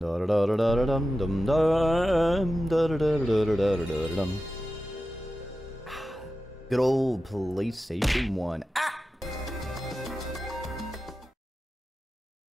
Good old PlayStation 1. Ah!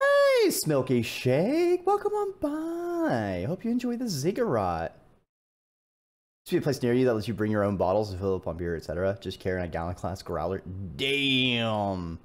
Hey, Smilky Shake! Welcome on by. Hope you enjoy the ziggurat. This be a place near you that lets you bring your own bottles to fill up on beer, etc. Just carrying a gallon class growler. Damn!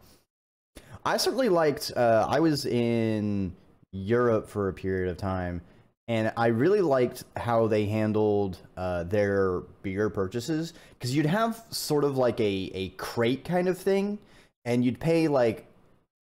I certainly liked, uh, I was in Europe for a period of time, and I really liked how they handled uh, their beer purchases because you'd have sort of like a, a crate kind of thing, and you'd pay like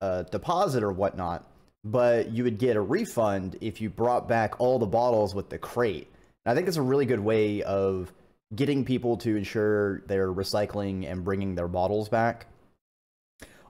a deposit or whatnot, but you would get a refund if you brought back all the bottles with the crate. And I think it's a really good way of getting people to ensure they're recycling and bringing their bottles back.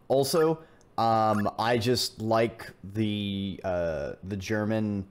Also, um, I just like the uh, the German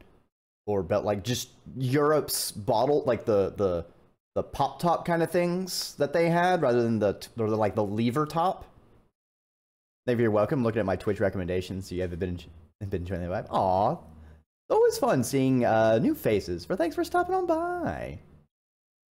or but like just Europe's bottle, like the the the pop top kind of things that they had, rather than the or the, like the lever top. Maybe you're welcome. Looking at my Twitch recommendations, you haven't been been enjoying the vibe. Aw, always fun seeing uh, new faces. For thanks for stopping on by.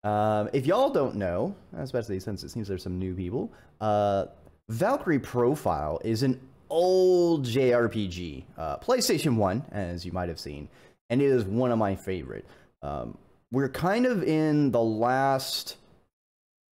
Um, if y'all don't know, especially since it seems there's some new people, uh, Valkyrie Profile is an old JRPG, uh, PlayStation 1, as you might have seen and it is one of my favorite. Um, we're kind of in the last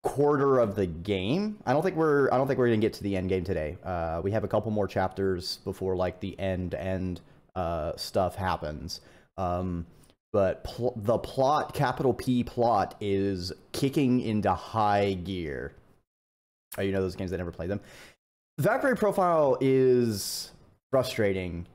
quarter of the game. I don't think we're I don't think we're gonna get to the end game today. Uh, we have a couple more chapters before like the end end uh, stuff happens. Um, but pl- the plot, capital P plot, is kicking into high gear. Oh, you know those games that never played them. Valkyrie Profile is frustrating.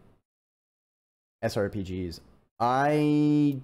SRPGs. I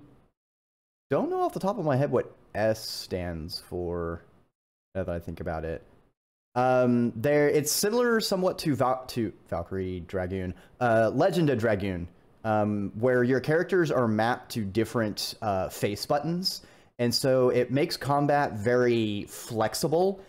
don't know off the top of my head what S stands for. Now that I think about it, um, there it's similar somewhat to Val- to Valkyrie Dragoon, uh, Legend of Dragoon, um, where your characters are mapped to different uh, face buttons, and so it makes combat very flexible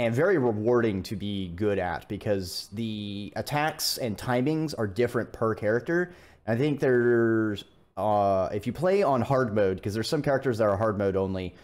and very rewarding to be good at because the attacks and timings are different per character. I think there's uh, if you play on hard mode, because there's some characters that are hard mode only,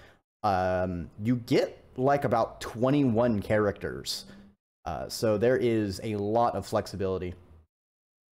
um, you get like about 21 characters. Uh, so there is a lot of flexibility.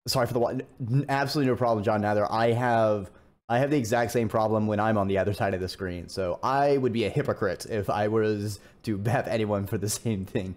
Sorry for the. Absolutely no problem, John. Neither I have. I have the exact same problem when I'm on the other side of the screen. So I would be a hypocrite if I was to have anyone for the same thing.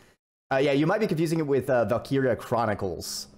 uh, yeah, you might be confusing it with uh, Valkyria Chronicles.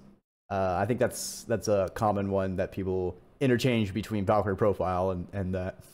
Uh, I think that's that's a common one that people interchange between Valkyrie profile and, and that.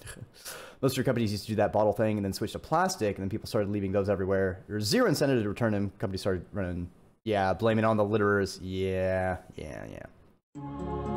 Most of your companies used to do that bottle thing and then switch to plastic, and then people started leaving those everywhere. There's zero incentive to return them. Companies started running, yeah, blaming on the litterers. Yeah, yeah, yeah.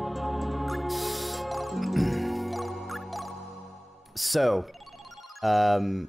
So, um,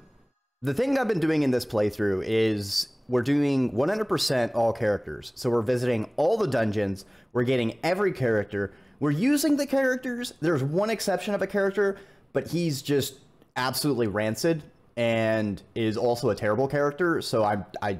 the thing I've been doing in this playthrough is we're doing 100% all characters. So we're visiting all the dungeons, we're getting every character, we're using the characters. There's one exception of a character, but he's just absolutely rancid and is also a terrible character. So I, I,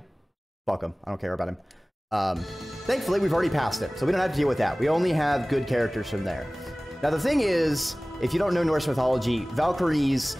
fuck him. I don't care about him. Um, thankfully, we've already passed it, so we don't have to deal with that. We only have good characters from there. Now, the thing is, if you don't know Norse mythology, Valkyries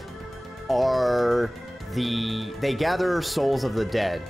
are the they gather souls of the dead.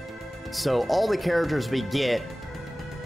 So all the characters we get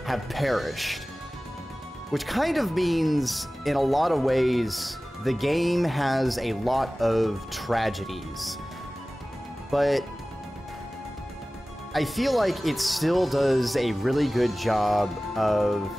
have perished. Which kind of means, in a lot of ways, the game has a lot of tragedies. But I feel like it still does a really good job of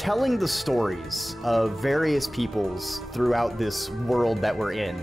telling the stories of various peoples throughout this world that we're in.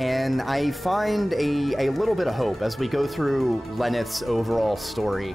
And I find a, a little bit of hope as we go through Lenneth's overall story.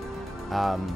Um,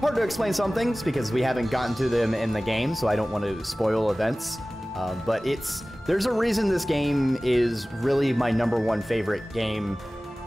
hard to explain some things because we haven't gotten to them in the game, so I don't want to spoil events. Um, but it's there's a reason this game is really my number one favorite game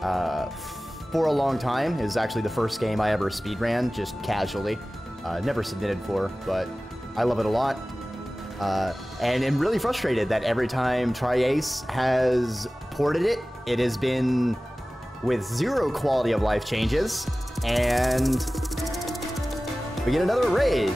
uh, for a long time. Is actually the first game I ever speedran just casually, uh, never submitted for, but I love it a lot. Uh, and I'm really frustrated that every time Tri-Ace has ported it, it has been with zero quality of life changes and we get another raid.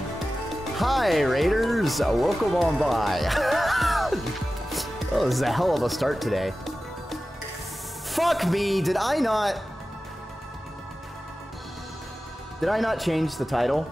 Hi, Raiders. Welcome on by. oh, this is a hell of a start today. Fuck me. Did I not... Did I not change the title?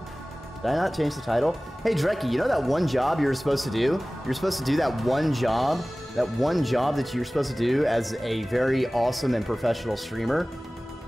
Did I not change the title? Hey, Dreki, you know that one job you were supposed to do? You're supposed to do that one job, that one job that you're supposed to do as a very awesome and professional streamer.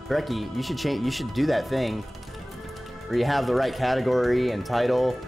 Dreki, you should change. You should do that thing where you have the right category and title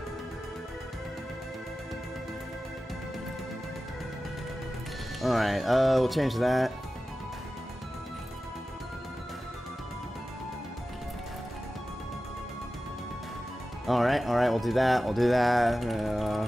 Alright, uh, we'll change that. Alright, alright, we'll do that, we'll do that. Uh,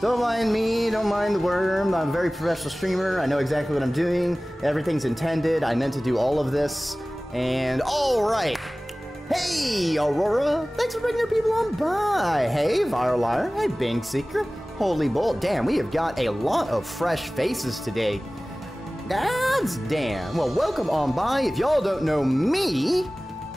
don't mind me, don't mind the worm. I'm a very professional streamer. I know exactly what I'm doing. Everything's intended. I meant to do all of this. And alright. Hey, Aurora. Thanks for bringing your people on by. Hey, Viral Liar. Hey, Bing Seeker. Holy bull. Damn, we have got a lot of fresh faces today. That's damn. Well, welcome on by. If y'all don't know me,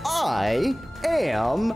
I am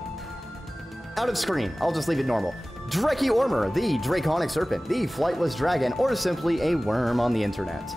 out of screen. I'll just leave it normal. Dreki Ormur, the Draconic Serpent, the Flightless Dragon, or simply a worm on the internet.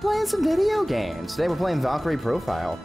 Playing some video games. Today we're playing Valkyrie Profile.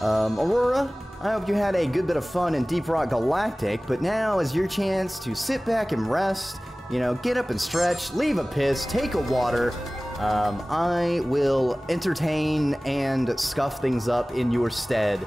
Um, Aurora, I hope you had a good bit of fun in Deep Rock Galactic, but now is your chance to sit back and rest, you know, get up and stretch, leave a piss, take a water. Um, I will entertain and scuff things up in your stead.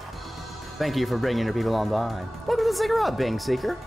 Thank you for bringing your people on by. Welcome to the Ziggurat, Bing Seeker.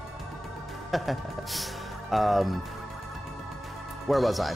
um, where was I?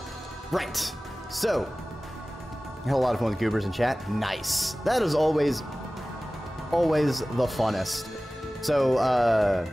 Right. So, had a lot of fun with goobers in chat. Nice. That is always always the funnest. So, uh,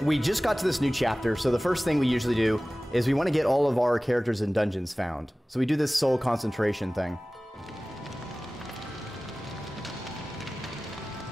we just got to this new chapter, so the first thing we usually do is we want to get all of our characters in dungeons found. So we do this soul concentration thing.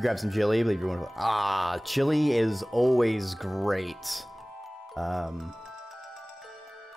Grab some chili, believe you want to. Ah, chili is always great. Um,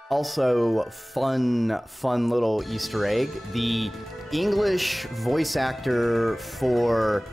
also, fun, fun little Easter egg. The English voice actor for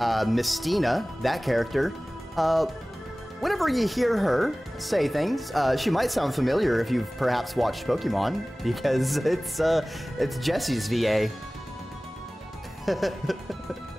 uh, Mystina, that character, uh, whenever you hear her say things, uh, she might sound familiar if you've perhaps watched Pokemon, because it's uh, it's Jesse's VA.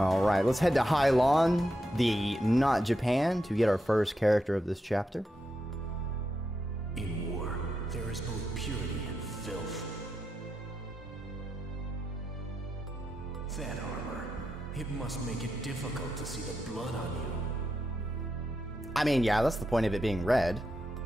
All right, let's head to Hai-Lan, the not Japan, to get our first character of this chapter. In war, there is both purity and filth. That armor, it must make it difficult to see the blood on you. I mean, yeah, that's the point of it being red.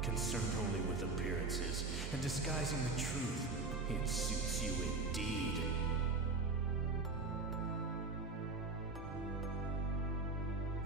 Concerned only with appearances and disguising the truth, it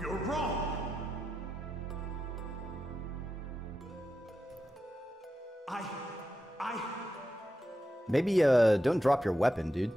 You're wrong! I... I... Maybe, uh, don't drop your weapon, dude.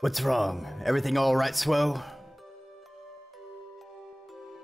What's wrong? Everything all right, Suo?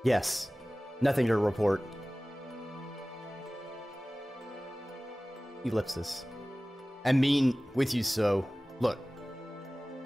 Yes. Nothing to report. Ellipsis. I mean, with you, so. Look.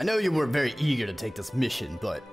I know you were very eager to take this mission, but...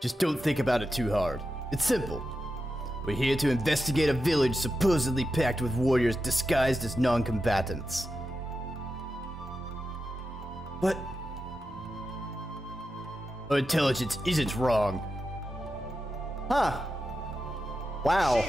Just don't think about it too hard. It's simple. We're here to investigate a village supposedly packed with warriors disguised as non-combatants. But... Our intelligence isn't wrong. Huh. Wow.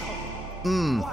Mmm.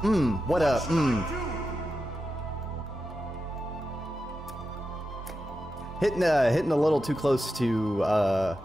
Mmm. What a. Mmm. Hitting uh, hitting a little too close to uh,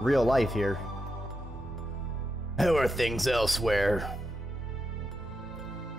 real life here. How are things elsewhere?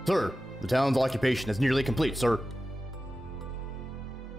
Sir, The town's occupation is nearly complete, sir.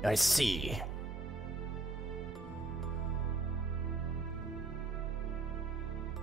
I see.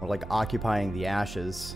Or like occupying the ashes.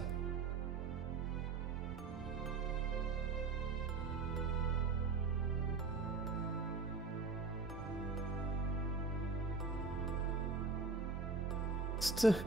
St uh,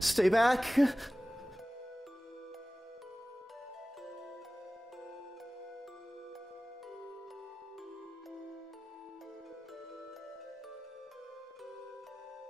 stay back.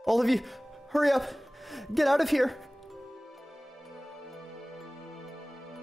All of you, hurry up. Get out of here.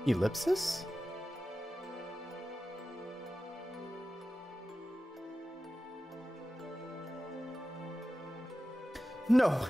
Ellipsis? No,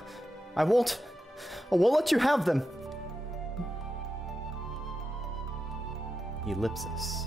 I won't. I won't let you have them. Ellipsis.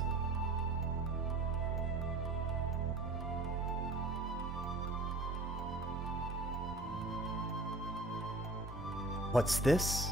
What's this?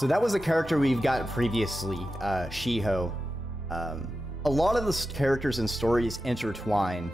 So that was a character we've got previously, uh, Shiho. Um, a lot of the characters and stories intertwine.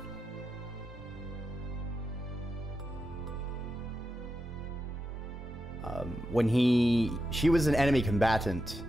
Um, when he, she was an enemy combatant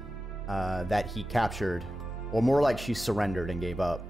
uh, that he captured, or more like she surrendered and gave up,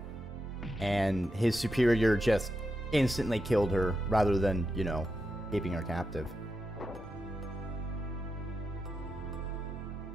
and his superior just instantly killed her rather than, you know, keeping her captive.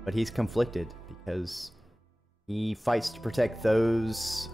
But he's conflicted because he fights to protect those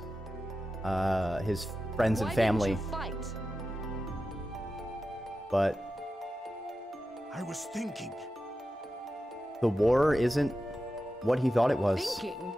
uh, his friends and family. But I was thinking. The war isn't what he thought it was. Thinking.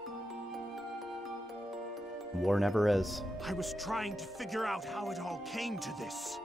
War never is. I was trying to figure out how it all came to this.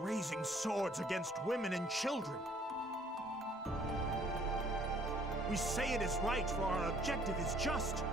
Raising swords against women and children. We say it is right, for our objective is just.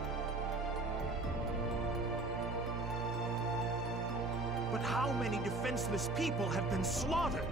But how many defenseless people have been slaughtered?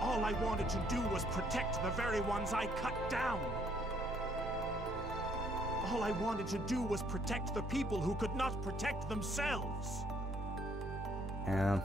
All I wanted to do was protect the very ones I cut down. All I wanted to do was protect the people who could not protect themselves. Yeah.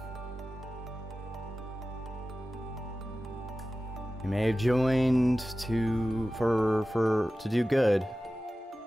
You may have joined to for for to do good,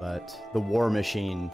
but the war machine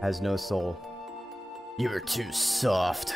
has no soul. You're too soft.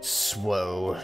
Suo.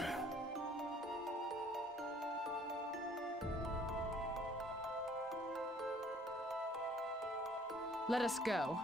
Let us go.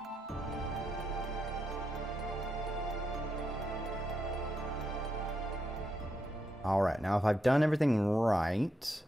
Alright, now if I've done everything right,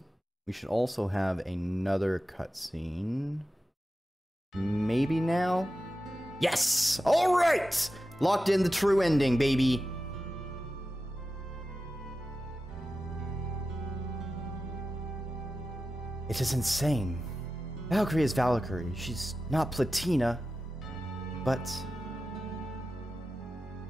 we should also have another cutscene. Maybe now? Yes! Alright! Locked in the true ending, baby! It is insane. Valkyrie is Valkyrie. She's not Platina, but...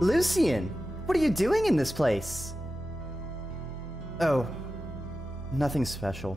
Lucian, what are you doing in this place? Oh, nothing special.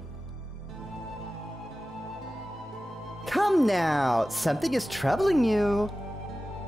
Come now, something is troubling you.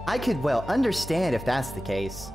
I could well understand if that's the case.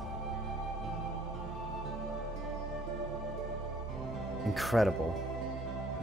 Incredible.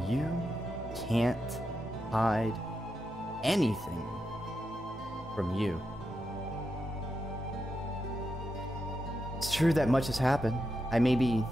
You can't hide anything from you. It's true that much has happened. I may be...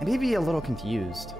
I may be a little confused.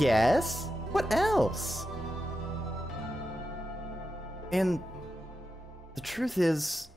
Yes? What else? And the truth is,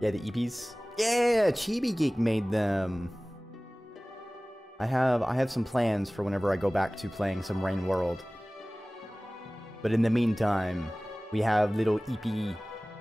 Yeah, the EPs. Yeah, Chibi Geek made them. I have I have some plans for whenever I go back to playing some Rain World. But in the meantime, we have little EP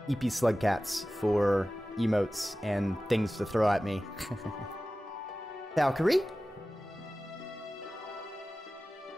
EP slug cats for emotes and things to throw at me. Valkyrie?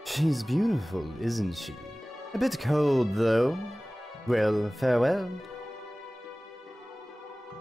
She's beautiful, isn't she? A bit cold, though. Well, farewell.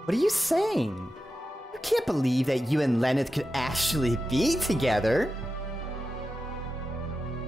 What are you saying? You can't believe that you and Lenneth could actually be together.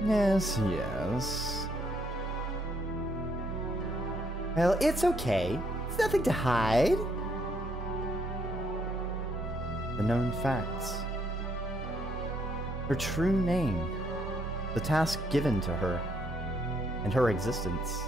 Yes, yes. Well, it's okay. It's nothing to hide. The known facts. Her true name. The task given to her. And her existence.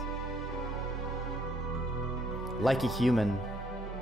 Like a human,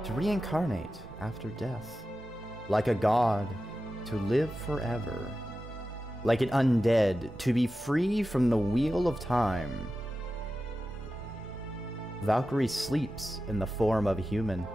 to reincarnate after death. Like a god, to live forever. Like an undead, to be free from the wheel of time. Valkyrie sleeps in the form of a human.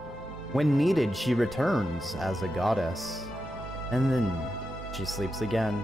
When needed, she returns as a goddess. And then she sleeps again.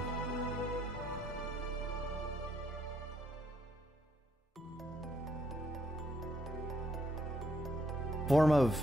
Form of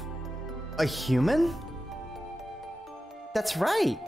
a human? That's right.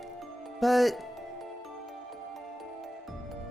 But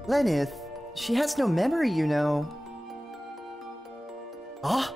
Lenneth, she has no memory, you know. Ah?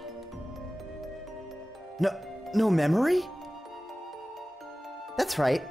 No, no memory? That's right.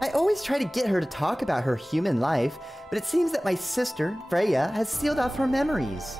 I always try to get her to talk about her human life, but it seems that my sister, Freya, has sealed off her memories.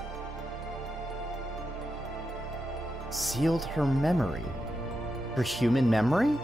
Sealed her memory? Her human memory?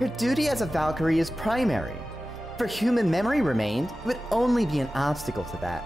Her duty as a Valkyrie is primary. If her human memory remained, it would only be an obstacle to that.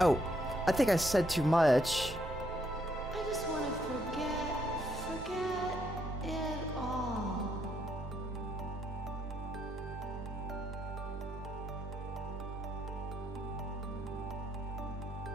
Oh, I think I said too much. I just want to forget, forget it all.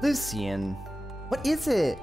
Lucian, what is it?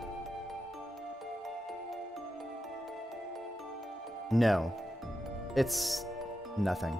No, it's nothing.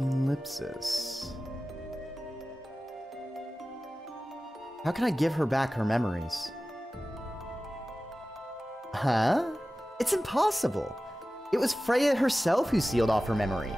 Ellipsis. How can I give her back her memories? Huh? It's impossible. It was Freya herself who sealed off her memory.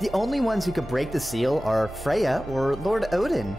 The only ones who could break the seal are Freya or Lord Odin.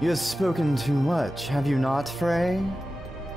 You have spoken too much, have you not, Frey?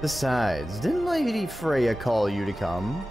Besides, didn't Lady Freya call you to come?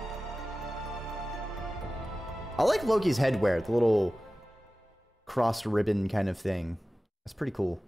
I like Loki's headwear, the little crossed ribbon kind of thing. That's pretty cool.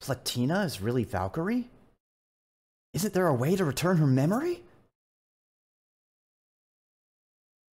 Platina is really Valkyrie? Isn't there a way to return her memory?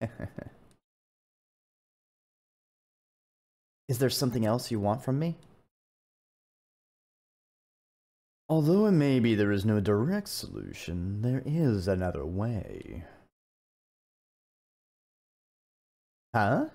is there something else you want from me? Although it may be there is no direct solution, there is another way. Huh?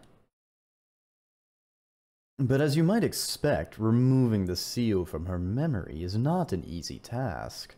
But as you might expect, removing the seal from her memory is not an easy task.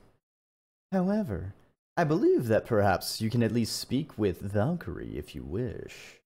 However, I believe that perhaps you can at least speak with Valkyrie if you wish.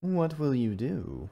What will you do?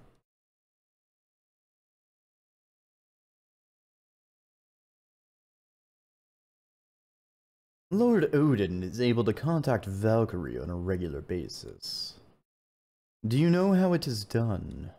Lord Odin is able to contact Valkyrie on a regular basis. Do you know how it is done?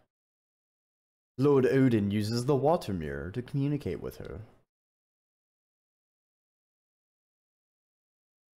Lord Odin uses the water mirror to communicate with her.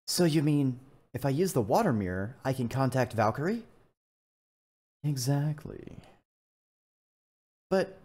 So you mean, if I use the water mirror, I can contact Valkyrie? Exactly. But,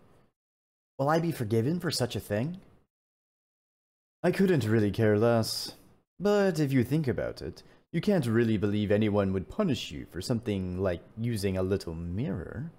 will I be forgiven for such a thing? I couldn't really care less. But if you think about it, you can't really believe anyone would punish you for something like using a little mirror.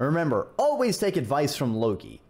Remember, always take advice from Loki.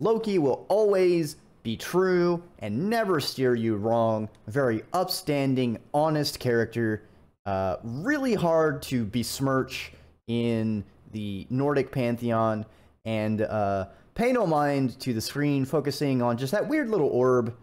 Loki will always be true and never steer you wrong. Very upstanding, honest character. Uh, really hard to besmirch in the Nordic pantheon and uh, pay no mind to the screen, focusing on just that weird little orb.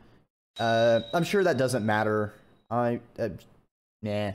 Uh, I'm sure that doesn't matter. I, uh, nah,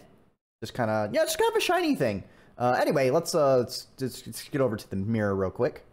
just kind of yeah, just kind of a shiny thing. Uh, anyway, let's uh, let's, let's, get over to the mirror real quick.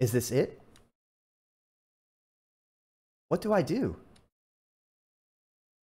Is this it? What do I do?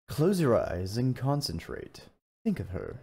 Close your eyes and concentrate. Think of her.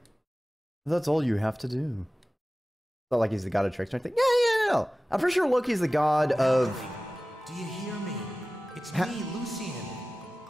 That's all you have to do. Not like he's the god of tricks or anything. Yeah, yeah, yeah. no. I'm pretty sure Loki's the god of. Do you hear me? It's Ha- me, Lucian.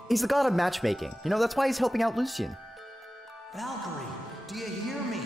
He's the god of matchmaking. You know, that's why he's helping out Lucian. Valkyrie, do you hear me?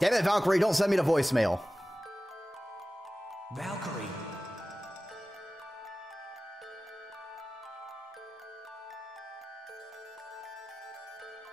Damn it, Valkyrie, don't send me to voicemail. Valkyrie.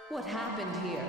What happened here?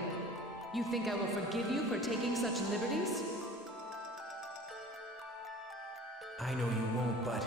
You think I will forgive you for taking such liberties? I know you won't, but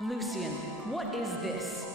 Lucian, what is this?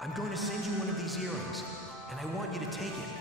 I'm going to send you one of these earrings, and I want you to take it.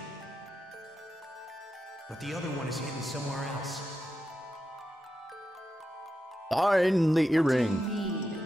But the other one is hidden somewhere else. Find the earring. Mean.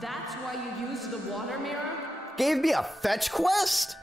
That's why you used the water mirror? Gave me a fetch quest?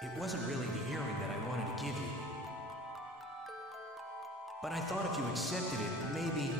It wasn't really the earring that I wanted to give you. But I thought if you accepted it, maybe...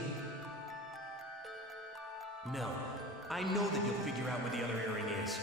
No. I know that you'll figure out where the other earring is.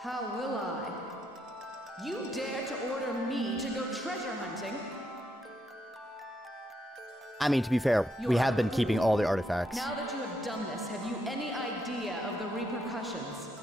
How will I? You dare to order me to go treasure hunting? I mean, to be fair, we You are have been keeping all the artifacts. Now that you have done this, have you any idea of the repercussions?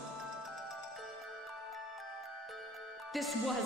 This was.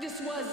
This was.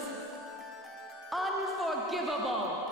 unforgivable!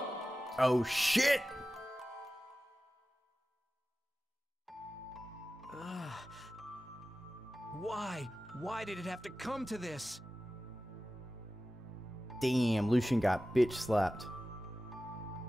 Oh shit! Why? Why did it have to come to this? Damn, Lucian got bitch slapped.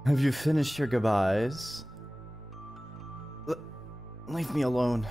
Have you finished your goodbyes? L- leave me alone.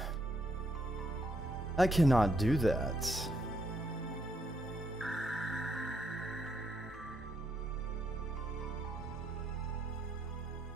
I cannot do that.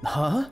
Huh?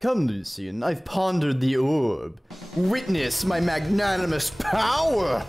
Come, Lucian, I've pondered the orb. Witness my magnanimous power!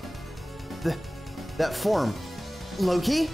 Th- that form. Loki?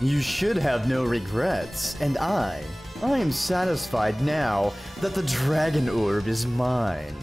You should have no regrets, and I, I am satisfied now that the dragon orb is mine.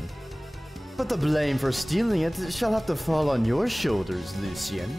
But the blame for stealing it shall have to fall on your shoulders, Lucian.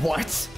What?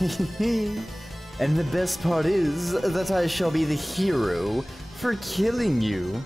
and the best part is that I shall be the hero for killing you.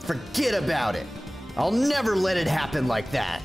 Forget about it. I'll never let it happen like that.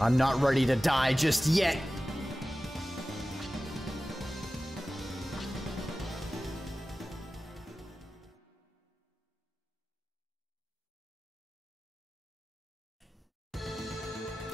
I'm not ready to die just yet.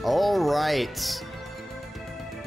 All right.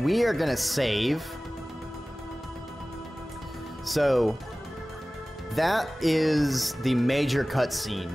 We are going to save. So, that is the major cutscene.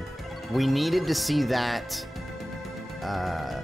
We needed to see that. Uh,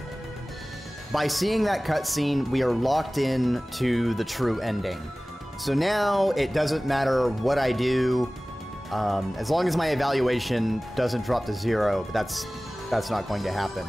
by seeing that cutscene, we are locked in to the true ending. So now it doesn't matter what I do, um, as long as my evaluation doesn't drop to zero. But that's that's not going to happen.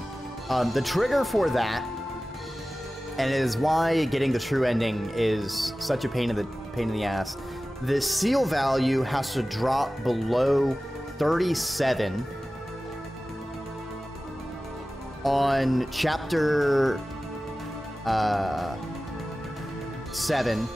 Um, the trigger for that, and it is why getting the true ending is such a pain in the pain in the ass. The seal value has to drop below 37 on chapter uh, 7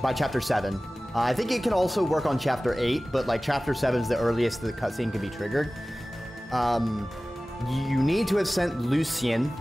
by chapter 7 uh, i think it can also work on chapter 8 but like chapter 7 is the earliest the cutscene can be triggered um, you need to have sent lucian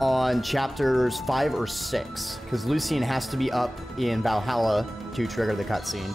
on chapters 5 or 6 because lucian has to be up in valhalla to trigger the cutscene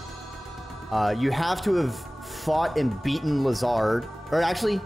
uh, you have to have fought and beaten lezard or actually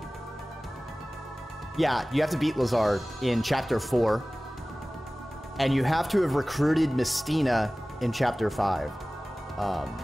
yeah, you have to beat Lezard in chapter 4. And you have to have recruited Mystina in chapter 5. Um,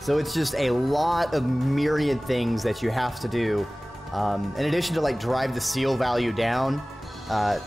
so it's just a lot of myriad things that you have to do. Um, in addition to like drive the seal value down, uh,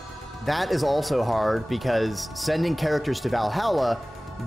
that is also hard because sending characters to Valhalla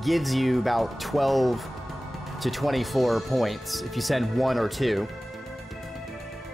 gives you about 12 to 24 points if you send one or two.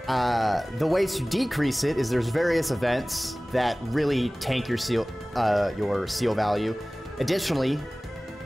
Uh, the way to decrease it is there's various events that really tank your seal, uh, your seal value. Additionally,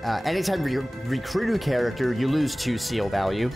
uh, anytime you recruit a character, you lose two seal value,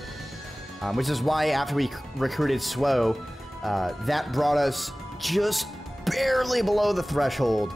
um, which is why after we recruited Suo, uh, that brought us just barely below the threshold,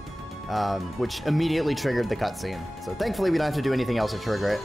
um, which immediately triggered the cutscene. So thankfully, we don't have to do anything else to trigger it.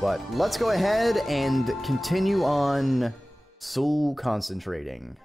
But let's go ahead and continue on soul concentrating.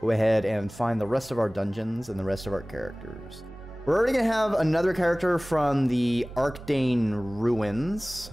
Go ahead and find the rest of our dungeons and the rest of our characters. We're already gonna have another character from the Arkdain Ruins,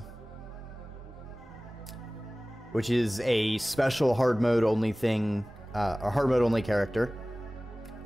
which is a special hard mode only thing, uh, a hard mode only character.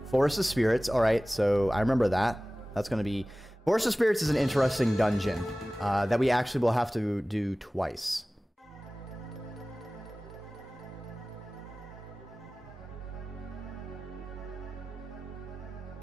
Forest of Spirits, alright, so I remember that. That's gonna be... Forest of Spirits is an interesting dungeon uh, that we actually will have to do twice.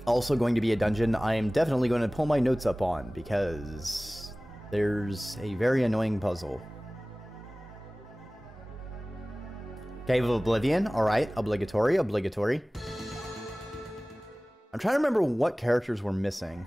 also going to be a dungeon I am definitely going to pull my notes up on because there's a very annoying puzzle. Cave of Oblivion, alright, obligatory, obligatory. I'm trying to remember what characters we're missing.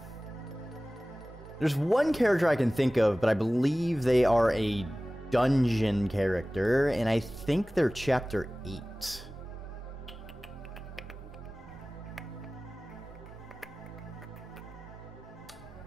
There's one character I can think of, but I believe they are a dungeon character, and I think they're chapter 8.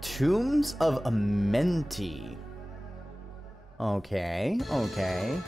Tombs of Amenti. Okay, okay.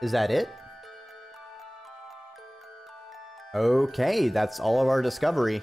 Is that it? Okay, that's all of our discovery.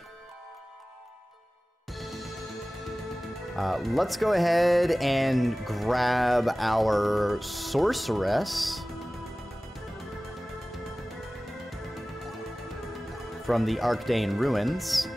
Uh, let's go ahead and grab our sorceress. from the Arkdain ruins.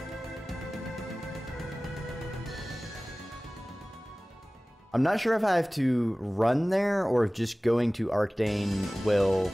I'm not sure if I have to run there or if just going to Arkdain will...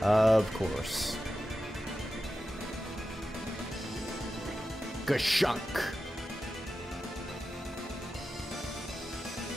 Of course. Gashunk.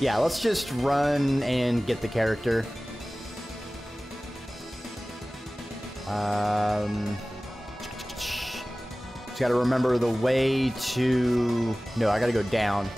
Yeah, let's just run and get the character. Um, just gotta remember the way to... No, I gotta go down.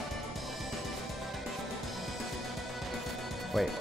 Wait.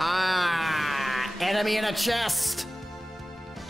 Ah! Enemy in a chest!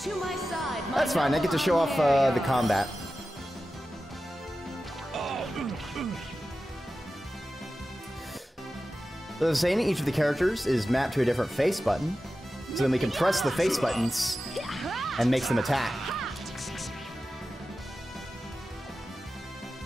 To my side, my That's fine, I get to show off uh, the combat. So the saying each of the characters is mapped to a different face button, so then we can press the face buttons and make them attack.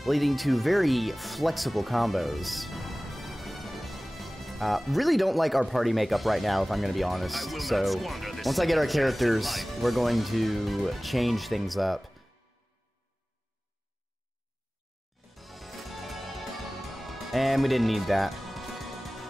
Leading to very flexible combos. Uh, really don't like our party makeup right now, if I'm going to be honest. So once I get our characters, we're going to change things up. And we didn't need that.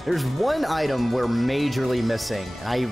There's one item we're majorly missing, and I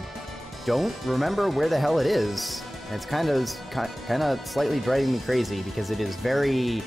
don't remember where the hell it is. And it's kind of kind of slightly driving me crazy because it is very,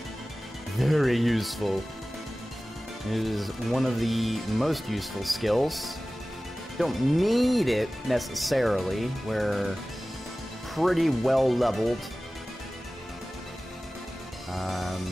very useful. It is one of the most useful skills. Don't need it necessarily. We're pretty well leveled. Um,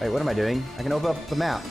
wait, what am I doing? I can open up the map.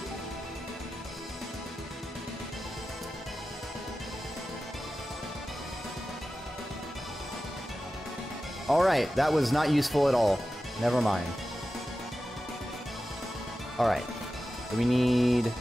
Alright, that was not useful at all. Never mind. Alright. We need...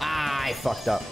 Ah, I fucked up.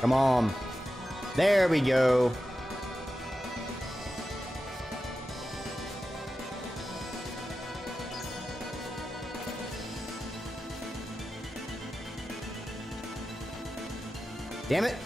Come on. There we go. Damn it.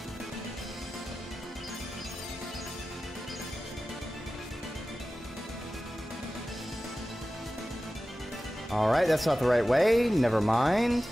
Alright, that's not the right way. Never mind.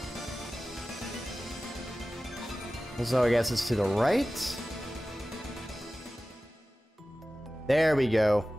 So I guess it's to the right. There we go.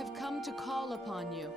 Have come to call upon you.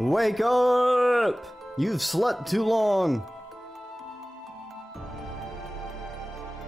Wake up! You've slept too long.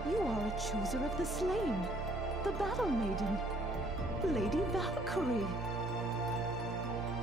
You are a chooser of the slain, the battle maiden, Lady Valkyrie.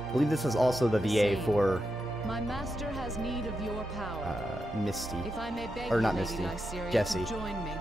I believe this is also the VA for My master has need of your power. uh, Misty. if I may beg or not Lady Misty, Lyseria, Jessie. to join me.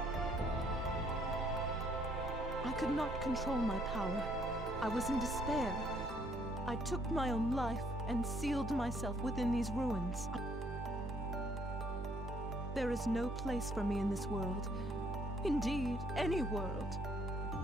I could not control my power. I was in despair. I took my own life and sealed myself within these ruins. There is no place for me in this world. Indeed, any world.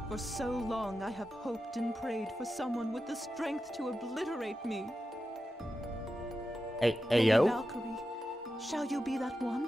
For so long I have hoped and prayed for someone with the strength to obliterate me. Hey, hey yo. Valkyrie, shall you be that one?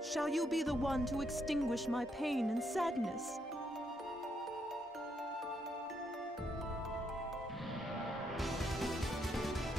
Shall you be the one to extinguish my pain and sadness?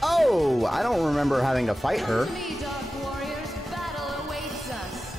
Oh, I don't remember having to fight her. Me, Dark Warriors. Battle awaits us.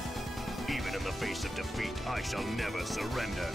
Even in the face of defeat, I shall never surrender.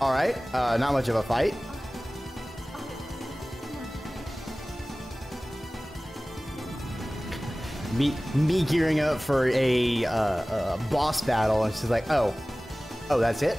All right, uh, not much of a fight. Me, me gearing up for a, uh, boss battle, and she's like, "Oh, oh, that's it."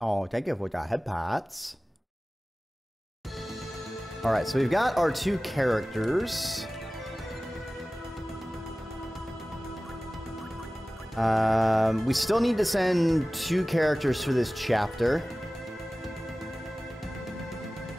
Oh, thank you for the headpats. All right, so we've got our two characters. Um, we still need to send two characters for this chapter.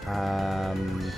Um,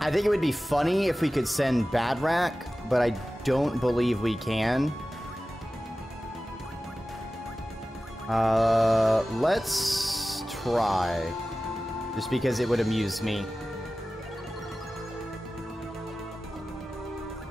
I think it would be funny if we could send Badrach, but I don't believe we can. Uh, let's try. Just because it would amuse me.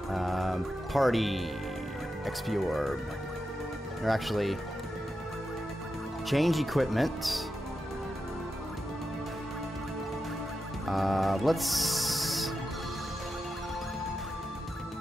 Um, party XP orb. Or actually, change equipment. Uh, let's.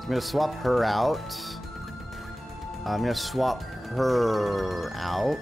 I'm gonna swap her out. I'm gonna swap her out.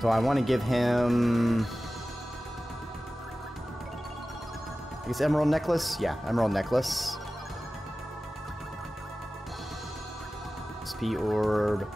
So I want to give him. I guess emerald necklace. Yeah, emerald necklace. SP orb,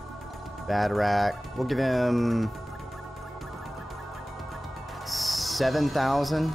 Badrach. We'll give him seven thousand.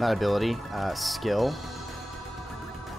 Not ability, uh, skill,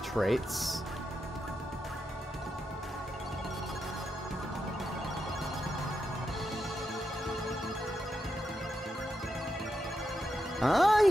traits.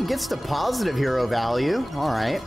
Gets the positive hero value. All right.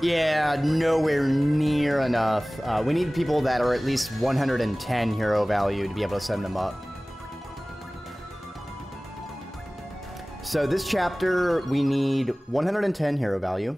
Yeah, nowhere near enough. Uh, we need people that are at least 110 hero value to be able to send them up. So this chapter, we need 110 hero value.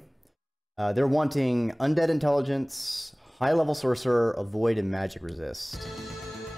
Uh, they're wanting undead intelligence, high level sorcerer, avoid, and magic resist.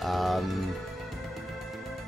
Um,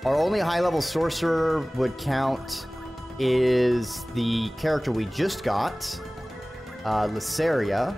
our only high level sorcerer would count is the character we just got, uh, Lyseria,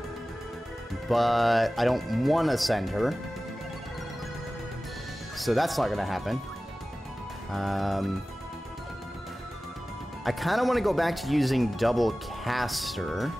but I don't want to send her. So that's not going to happen. Um, I kind of want to go back to using double caster.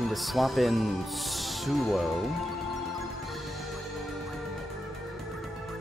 Need to swap in Suo.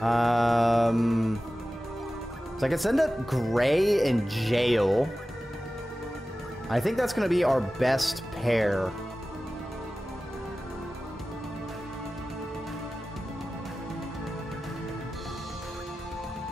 Um, so I can send up Gray and Jayle. I think that's going to be our best pair.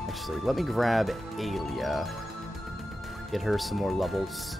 Actually, let me grab Alia. Get her some more levels.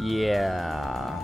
Yeah.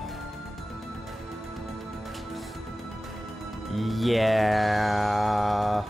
Yeah.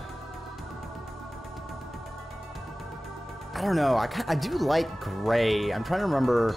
I don't know. I, I do like Gray. I'm trying to remember.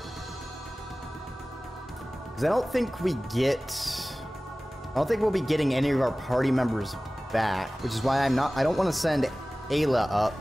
Because I don't think we get. I don't think we'll be getting any of our party members back, which is why I'm not. I don't want to send Ayla up.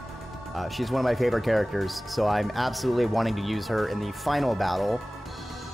Uh, she's one of my favorite characters, so I'm absolutely wanting to use her in the final battle.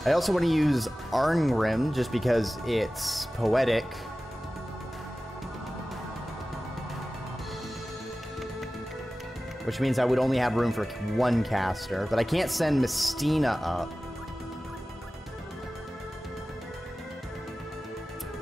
I also want to use Arngrim just because it's poetic. Which means I would only have room for one caster, but I can't send Mystina up.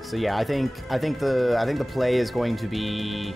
So yeah, I think I think the I think the play is going to be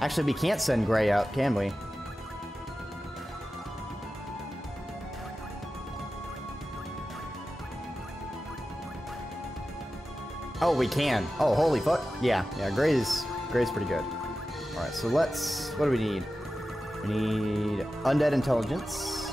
Actually, we can't send Gray up, can we? Oh, we can. Oh, holy fuck. Yeah, yeah, Gray's Gray's pretty good. Alright, so let's what do we need? We need undead intelligence.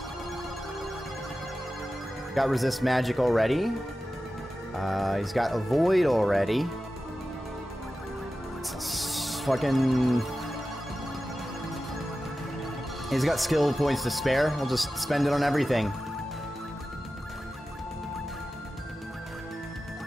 Got resist magic already. Uh, he's got avoid already. Fucking. He's got skill points to spare. I'll just spend it on everything.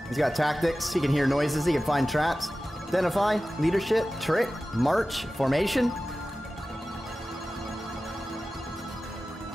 He's got tactics. He can hear noises. He can find traps. Identify, leadership, trick, march, formation.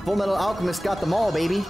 Full Metal Alchemist got them all, baby.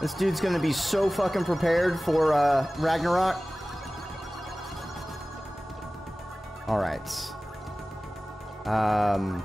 This dude's gonna be so fucking prepared for uh, Ragnarok. All right. Um.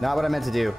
Not what I meant to do.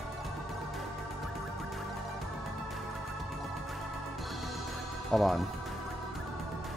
Hold on.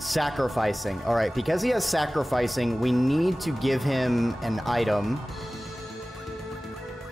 Sacrificing. All right, because he has sacrificing, we need to give him an item.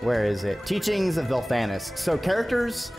Where is it? Teachings of Velthanis. So characters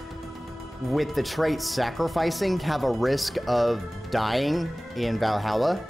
with the trait sacrificing have a risk of dying in Valhalla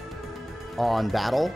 on battle.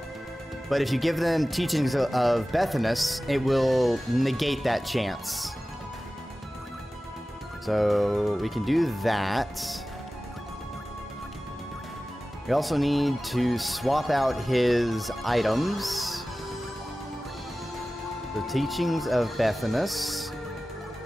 But if you give them teachings of Bethanus, it will negate that chance. So we can do that. We also need to swap out his items. The teachings of Bethanus.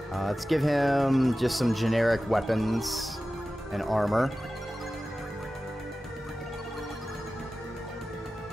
Uh, let's give him just some generic weapons and armor.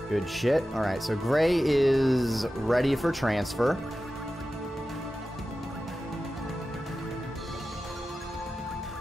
Good shit. All right, so Gray is ready for transfer.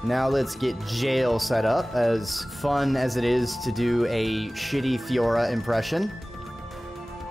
Now let's get Jayle set up, as fun as it is to do a shitty Fiora impression.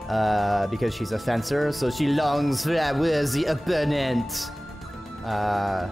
Uh, because she's a fencer, so she longs for a worthy opponent. Uh,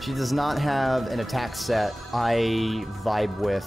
she does not have an attack set I vibe with,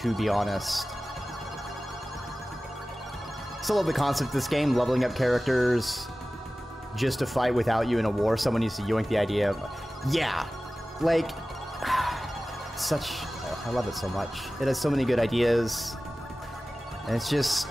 to be honest. Still love the concept of this game, leveling up characters just to fight without you in a war. Someone needs to yoink the idea of, yeah, like, such, I love it so much. It has so many good ideas, and it's just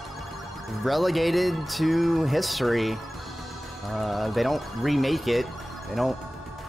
relegated to history. Uh, they don't remake it. They don't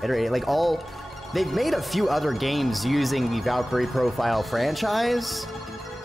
iterate. Like all, they've made a few other games using the Valkyrie Profile franchise,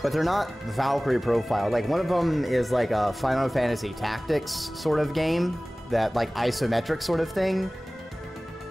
but they're not Valkyrie Profile. Like one of them is like a Final Fantasy Tactics sort of game, that like isometric sort of thing.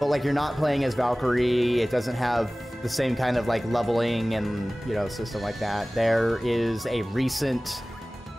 But like you're not playing as Valkyrie. It doesn't have the same kind of like leveling and you know system like that. There is a recent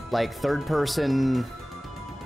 like third person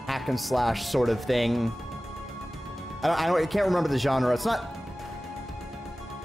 hack and slash sort of thing. I don't, I don't I can't remember the genre. It's not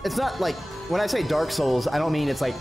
it's not like when I say Dark Souls, I don't mean it's like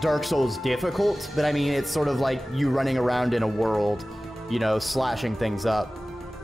Dark Souls difficult, but I mean it's sort of like you running around in a world, you know, slashing things up,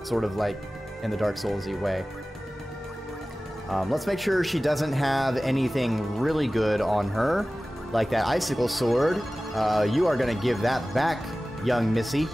sort of like in the Dark Soulsy way. Um, let's make sure she doesn't have anything really good on her, like that icicle sword. Uh, you are gonna give that back, young Missy.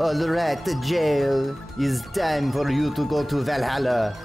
All right, Jayle. It's time for you to go to Valhalla.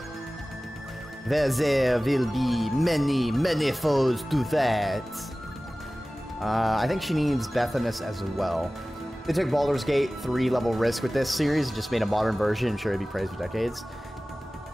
Where there will be many, many foes to that. Uh, I think she needs Bethanus as well. They took Baldur's Gate 3 level risk with this series, just made a modern version, sure it'd be praised for decades.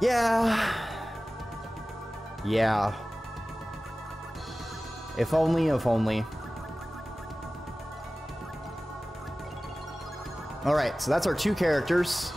Yeah. Yeah. If only, if only. Alright, so that's our two characters.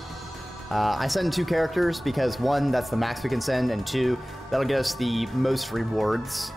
Uh, I send two characters because one, that's the max we can send, and two, that'll get us the most rewards.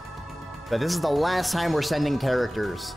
But this is the last time we're sending characters.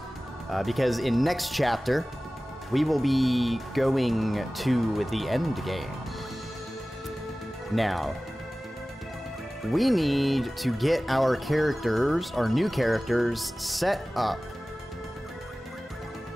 Uh, because in next chapter, we will be going to the end game. Now, we need to get our characters, our new characters, set up.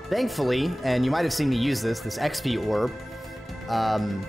Thankfully, and you might have seen me use this, this XP orb, um,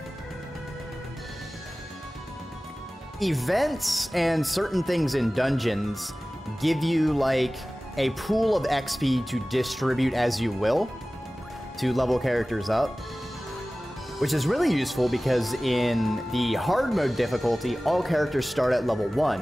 events and certain things in dungeons give you like a pool of XP to distribute as you will to level characters up. Which is really useful because in the hard mode difficulty, all characters start at level 1,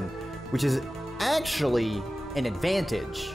which is actually an advantage.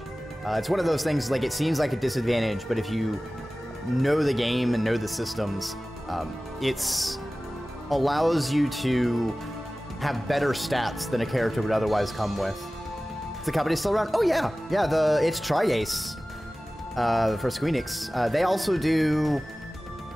Uh, it's one of those things, like, it seems like a disadvantage, but if you know the game and know the systems, um, it's allows you to have better stats than a character would otherwise come with. Is the company still around? Oh yeah, yeah. The it's tri-Ace uh, for Squeenix. Uh, they also do,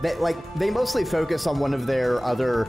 they like they mostly focus on one of their other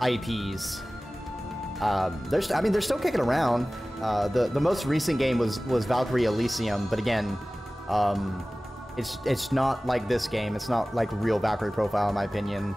IPs. Um, they're I mean they're still kicking around. Uh, the the most recent game was was Valkyrie Elysium, but again, um, it's it's not like this game. It's not like real Valkyrie profile in my opinion.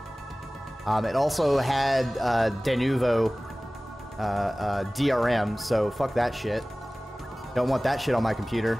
Um, it also had uh, Denuvo uh, uh, DRM, so fuck that shit. Don't want that shit on my computer.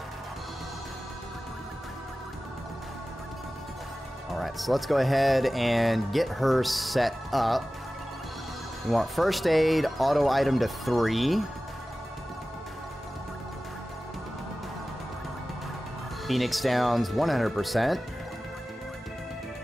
Alright, so let's go ahead and get her set up. We want first aid, auto item to three. Phoenix Downs, 100%.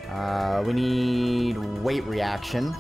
Uh, we need weight reaction.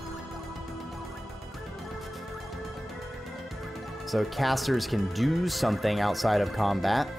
So casters can do something outside of combat.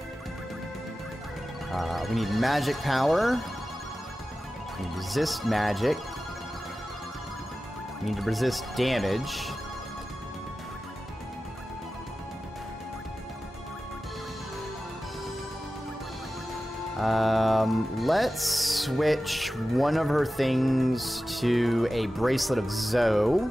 Uh, we need magic power. Need resist magic. Need to resist damage. Um, let's switch one of her things to a bracelet of Zoe.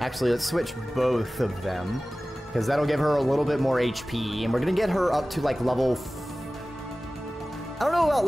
Actually, let's switch both of them. Because that'll give her a little bit more HP. And we're going to get her up to like level...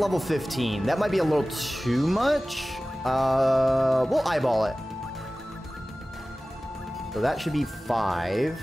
level 15. That might be a little too much. Uh, we'll eyeball it. So that should be 5.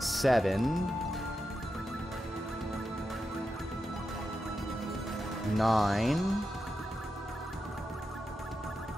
Seven. Nine.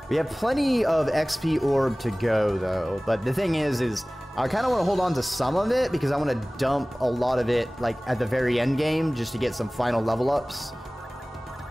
We have plenty of XP orb to go, though. But the thing is, is I kind of want to hold on to some of it because I want to dump a lot of it, like, at the very end game just to get some final level ups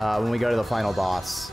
uh, when we go to the final boss.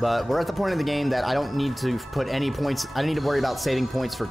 But we're at the point of the game that I don't need to put any points. I don't need to worry about saving points for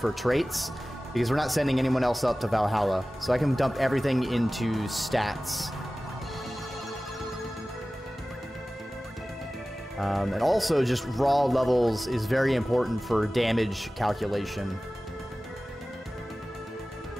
for traits because we're not sending anyone else up to Valhalla. So I can dump everything into stats. Um, and also, just raw levels is very important for damage calculation.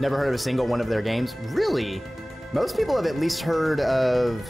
Never heard of a single one of their games? Really? Most people have at least heard of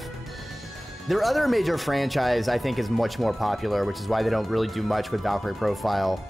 their other major franchise. I think is much more popular, which is why they don't really do much with Valkyrie Profile.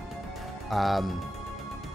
Um,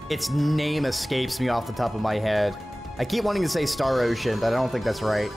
its name escapes me off the top of my head. I keep wanting to say Star Ocean, but I don't think that's right.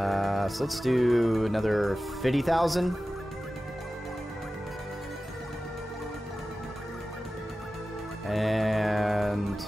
Uh, so let's do another 50,000. And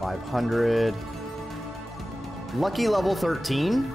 500. Lucky level 13.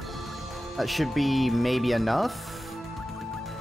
That should be maybe enough.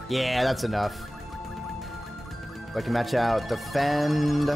Yeah, that's enough. I can match out defend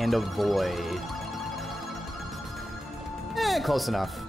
and avoid. Eh, close enough.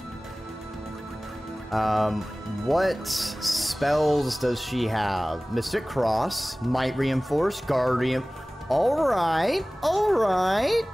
Um, what spells does she have? Mystic Cross, Might Reinforce, Guardian. Alright, alright.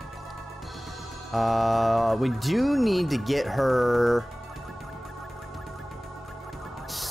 Uh, we do need to get her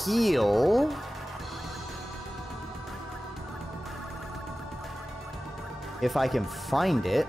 heal. If I can find it.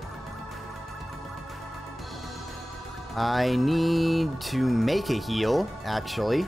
I need to make a heal, actually.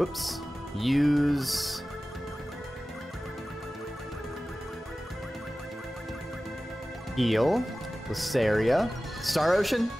Oops. Use... Heal. Lyseria. Star Ocean?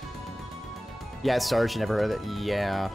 Yeah, Star Ocean, never heard of it. Yeah.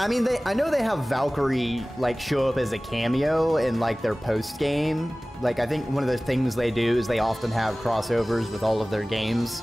I mean, they. I know they have Valkyrie like show up as a cameo in like their post game. Like I think one of the things they do is they often have crossovers with all of their games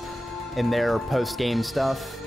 in their post game stuff.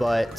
But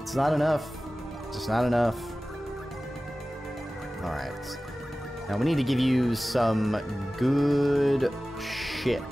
it's not enough. It's just not enough. All right. Now we need to give you some good shit.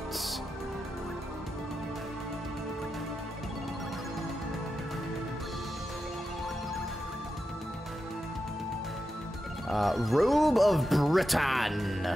Uh, Robe of Britain.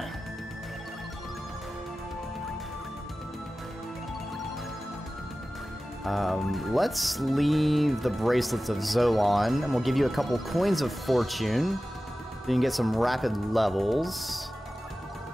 Um, let's leave the bracelets of Zoan, and we'll give you a couple coins of fortune. So you can get some rapid levels.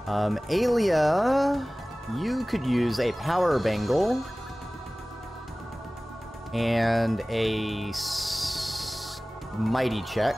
Um, Alia, you could use a power bangle and a mighty check.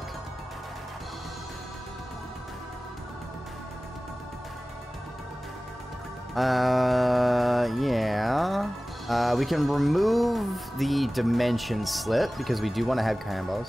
Uh, yeah. Uh, we can remove the dimension slip because we do want to have combos.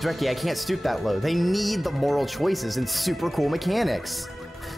Dreki, I can't stoop that low. They need the moral choices and super cool mechanics.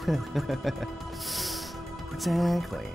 exactly.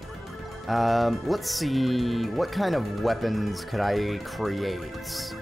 Um, let's see. What kind of weapons could I create?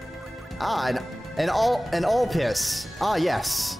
Ah, an, an all an all piss. Ah, yes.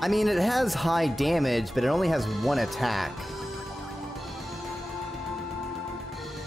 I mean, it has high damage, but it only has one attack.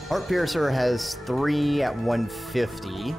Heart Piercer has three at 150.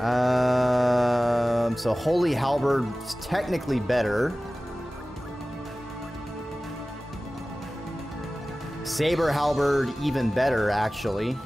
Um, so Holy Halberd's technically better. Saber Halberd even better, actually.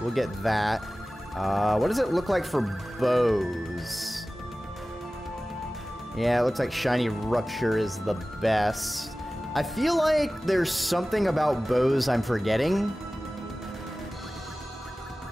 We'll get that. Uh, what does it look like for bows? Yeah, it looks like Shiny Rupture is the best. I feel like there's something about bows I'm forgetting.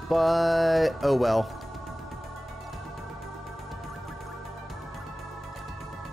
But, oh well.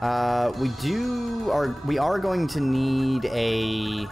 Uh, we do, are, we are going to need a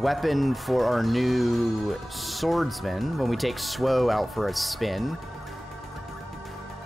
weapon for our new swordsman when we take Suo out for a spin.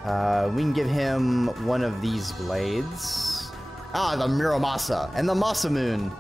Uh, we can give him one of these blades. Ah, the Muramasa and the Masamune.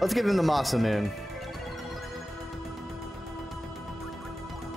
Let's give him the Masamune.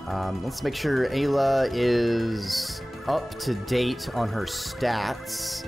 Um, let's make sure Ayla is up to date on her stats.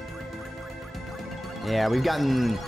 Yeah, we've gotten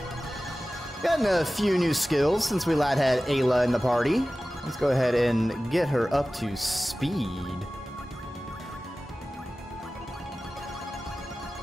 Gotten a few new skills since we last had Ayla in the party. Let's go ahead and get her up to speed.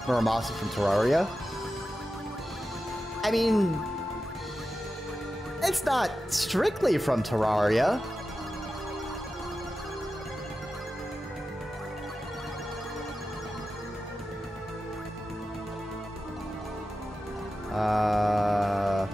Muramasa from Terraria. I mean, it's not strictly from Terraria. Uh...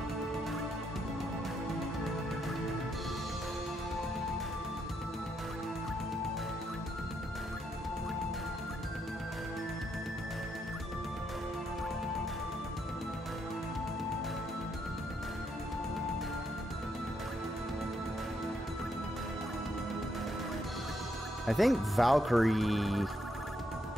I think Valkyrie...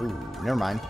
Ooh, never mind.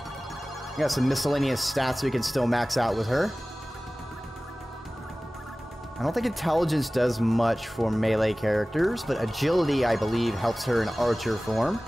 We got some miscellaneous stats we can still max out with her. I don't think intelligence does much for melee characters, but agility, I believe, helps her in archer form.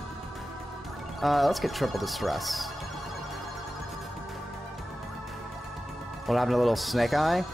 Uh, let's get triple distress. What happened to little snake eye?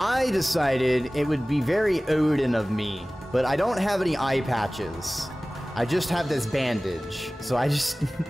I decided it would be very Odin of me, but I don't have any eye patches. I just have this bandage, so I just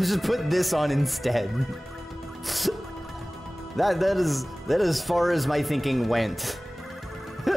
just put this on instead. that that is that is as far as my thinking went.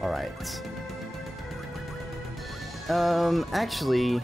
All right. Um, actually.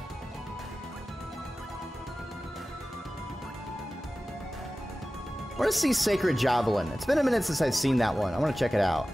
I want to see Sacred Javelin. It's been a minute since I've seen that one. I want to check it out.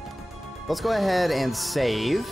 Let's go ahead and save.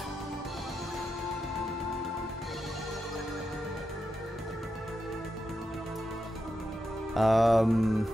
Um,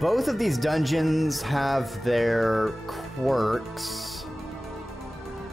both of these dungeons have their quirks.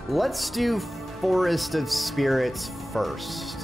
Let's do Forest of Spirits first.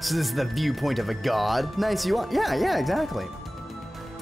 So this is the viewpoint of a god. Nice, you are. Yeah, yeah, exactly.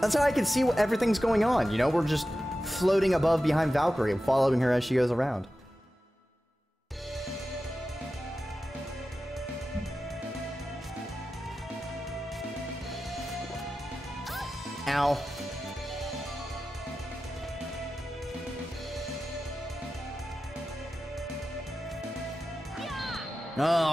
That's how I can see what everything's going on. You know, we're just floating above behind Valkyrie and following her as she goes around.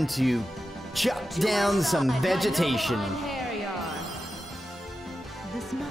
Time to chop down some vegetation. This much.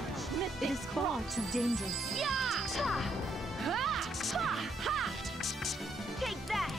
It is far too dangerous. Take that!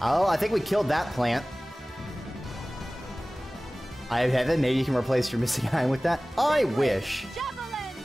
Oh, I think we killed that plant. I have heaven. Maybe you can replace your missing eye with that. I wish. Javelin!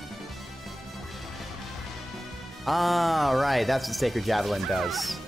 Ah, right. That's what Sacred Javelin does.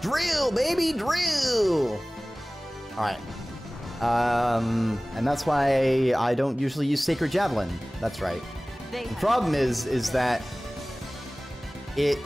Drill, baby, drill. All right. Um, and that's why I don't usually use Sacred Javelin. That's right. The problem is, is that it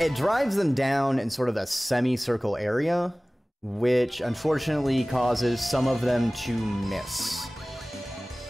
it drives them down in sort of a semicircle area, which unfortunately causes some of them to miss.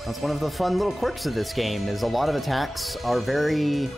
That's one of the fun little quirks of this game. Is a lot of attacks are very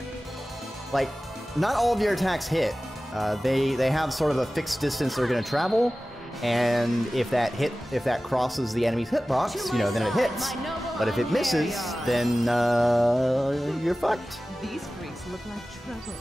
like not all of your attacks hit. Uh, they they have sort of a fixed distance they're going to travel, and if that hit if that crosses the enemy's hitbox, you know, then it hits. But if it misses, then uh, you're fucked. These freaks look like trouble.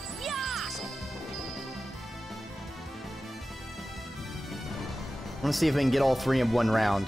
I want to see if we can get all three in one round.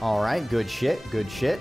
All right, good shit, good shit.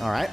All right,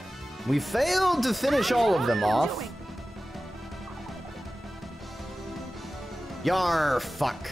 we failed to finish all of them off. Yar, fuck.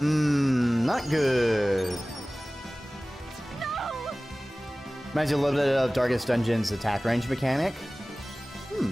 Mmm, not good. No! Reminds you a little bit of Darkest Dungeon's attack range mechanic. Hmm.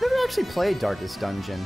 Never actually played Darkest Dungeon.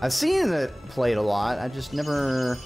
I've seen it played a lot. I just never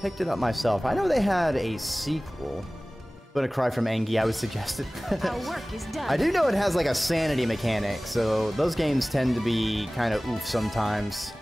picked it up myself. I know they had a sequel. But a cry from Angie, I would suggest it. Our work is done. I do know it has like a sanity mechanic, so those games tend to be kind of oof sometimes.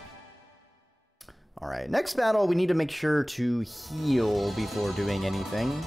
Alright, next battle, we need to make sure to heal before doing anything.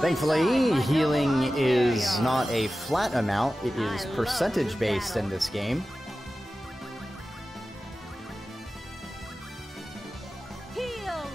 Thankfully, healing is not a flat amount, it is percentage based in this game. Heal.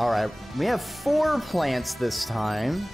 Alright, we have four plants this time.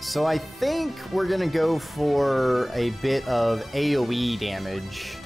So I think we're gonna go for a bit of AoE damage.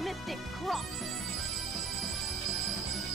Mystic Cross.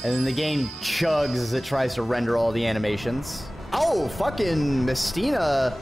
And then the game chugs as it tries to render all the animations. Oh, fucking Mystina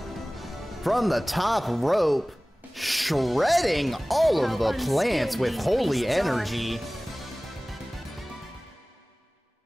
from the top rope, shredding all of the plants with holy energy.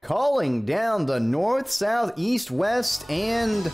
Calling down the north, south, east, west, and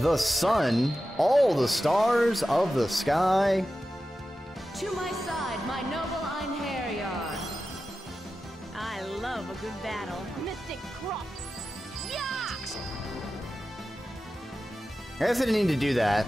the sun, all the stars of the sky. To my side, my noble good battle. Mystic. I guess I didn't need to do that.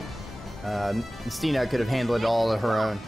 Uh, Mystina could have handled it all on her own.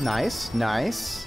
Nice, nice.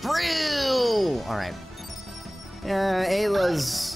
Drill! Alright. Yeah, Ayla's...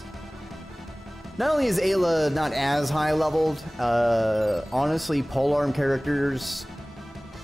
Not only is Ayla not as high leveled, uh, honestly, polearm characters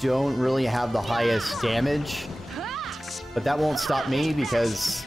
don't really have the highest damage. But that won't stop me because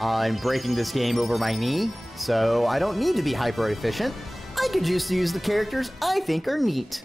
I'm breaking this game over my knee, so I don't need to be hyper efficient. I could just use the characters I think are neat.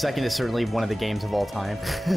Second is certainly one of the games of all time.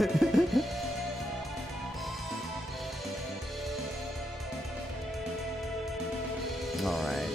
Alright.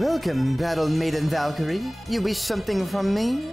Welcome, Battle Maiden Valkyrie. You wish something from me?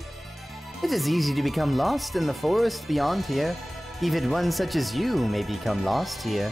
It is easy to become lost in the forest beyond here. Even one such as you may become lost here.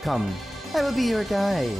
Come, I will be your guide.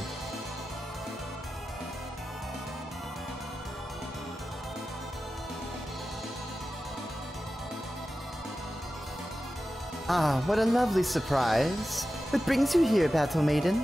Ah, what a lovely surprise. What brings you here, Battle Maiden?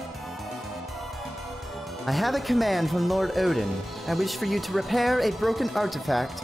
I have a command from Lord Odin. I wish for you to repair a broken artifact.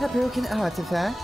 A broken artifact?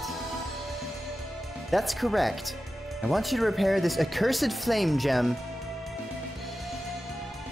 That's correct. I want you to repair this accursed flame gem.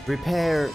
Repair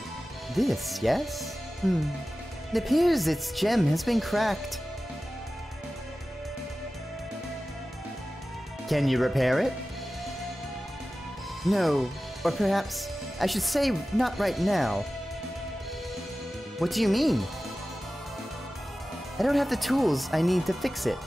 this, yes? Hmm. It appears its gem has been cracked. Can you repair it? No, or perhaps I should say not right now. What do you mean? I don't have the tools I need to fix it.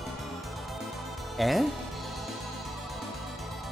Eh?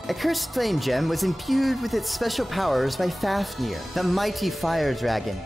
A cursed flame gem was imbued with its special powers by Fafnir, the mighty fire dragon.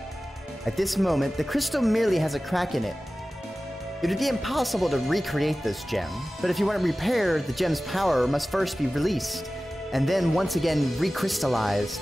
At this moment, the crystal merely has a crack in it. It would be impossible to recreate this gem, but if you want it repaired, the gem's power must first be released, and then once again recrystallized.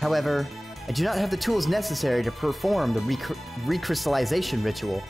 However, I do not have the tools necessary to perform the recr- recrystallization ritual.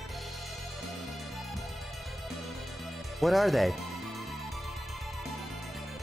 What are they?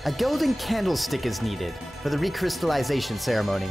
A golden candlestick is needed for the recrystallization ceremony.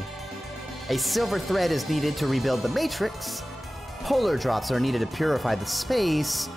A silver thread is needed to rebuild the matrix. Polar drops are needed to purify the space.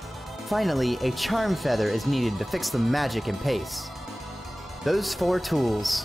Finally, a charm feather is needed to fix the magic and pace. Those four tools.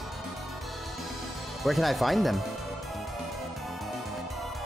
Where can I find them?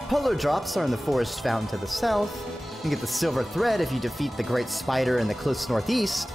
Polar drops are in the forest fountain to the south. You can get the silver thread if you defeat the great spider in the cliffs northeast.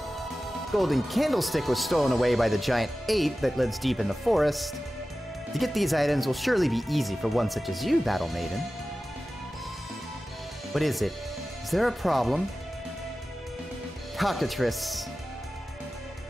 Golden candlestick was stolen away by the giant ape that lives deep in the forest. To get these items will surely be easy for one such as you, Battle Maiden. What is it? Is there a problem? cockatrice.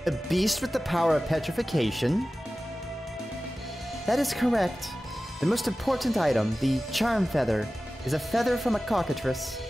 A beast with the power of petrification. That is correct. The most important item, the charm feather, is a feather from a cockatrice.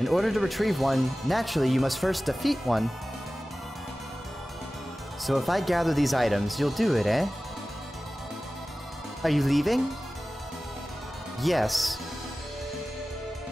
In order to retrieve one, naturally you must first defeat one. So if I gather these items, you'll do it, eh? Are you leaving? Yes.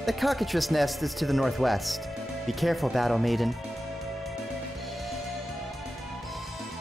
The cockatrice nest is to the northwest. Be careful, Battle Maiden.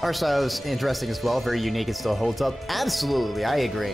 Is interesting as well, very unique and still holds up. Absolutely, I agree.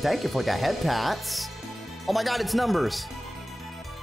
Thank you for the head pats. Oh my god, it's numbers.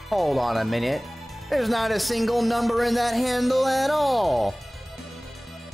Hold on a minute. There's not a single number in that handle at all.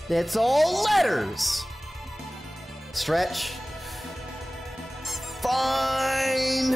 It's all letters. Stretch. Fine.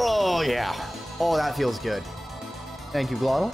Oh, yeah. Oh, that feels good. Thank you, Glottal.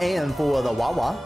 And for the Wawa.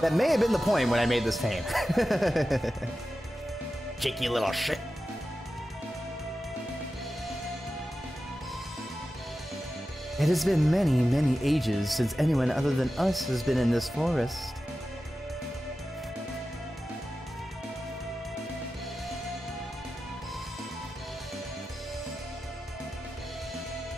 That may have been the point when I made this tame. Cheeky little shit. It has been many, many ages since anyone other than us has been in this forest.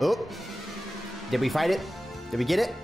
Oh! Did we fight it? Did we get it?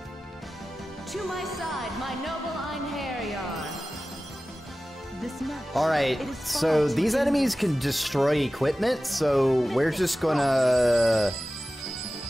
Alright, so these enemies can destroy equipment, so we're just gonna...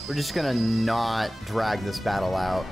We're just gonna not drag this battle out.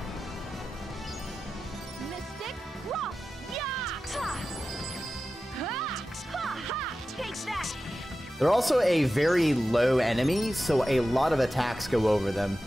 They're also a very low enemy, so a lot of attacks go over them.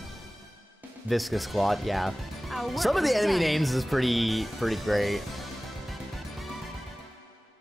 Viscous Claw, yeah. Some of the enemy names is pretty pretty great.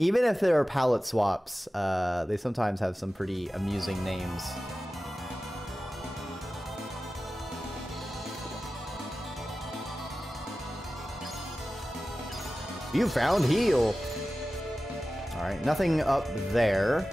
Even if there are palette swaps, uh, they sometimes have some pretty amusing names. You found heal. All right, nothing up there.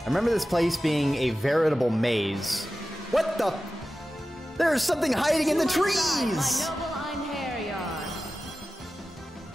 I remember this place being a veritable maze. What the? There's something hiding in the trees!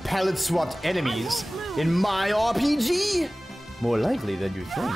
Palette swapped enemies in my RPG? More likely than you think.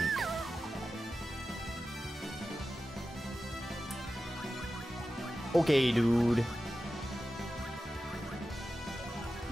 Okay, dude.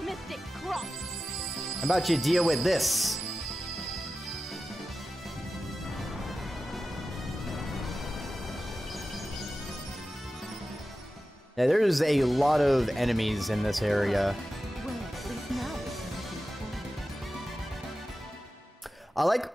Mystic Cross! How about you deal with this? Yeah, there's a lot of enemies in this area. I like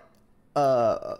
uh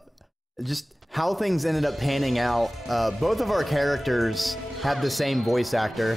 just how things ended up panning out. Uh, both of our characters have the same voice actor.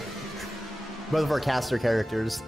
Both of our caster characters.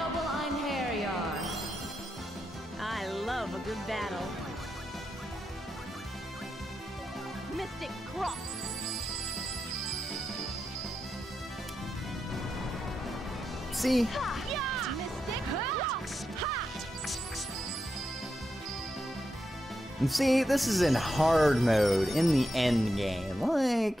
See, this is in hard mode in the end game. Like,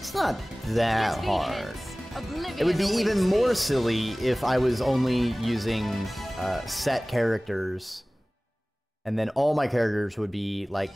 it's not that hard. It would be even more silly if I was only using uh, set characters, and then all my characters would be like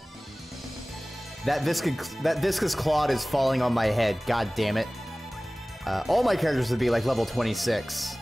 that viscous that viscous clod is falling on my head. God damn it! Uh, all my characters would be like level 26,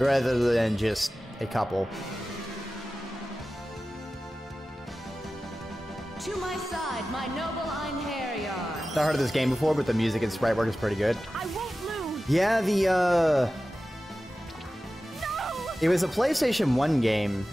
rather than just a couple. Not heard of this game before, but the music and sprite work is pretty good. I won't lose! Yeah, the uh, No! it was a PlayStation 1 game,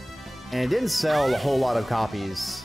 and it didn't sell a whole lot of copies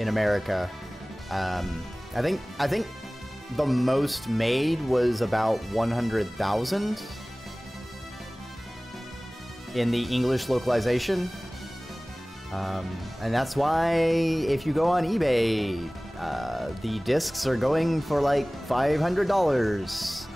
in America. Um, I think I think the most made was about 100,000 in the English localization. Um, and that's why if you go on eBay, uh, the discs are going for like $500.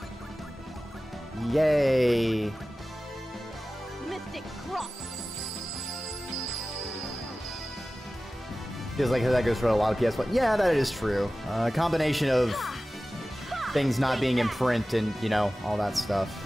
Yay. Mystic Cross. Feels like that goes for a lot of PS1. Yeah, that is true. Uh, a combination of things not being in print and, you know, all that stuff.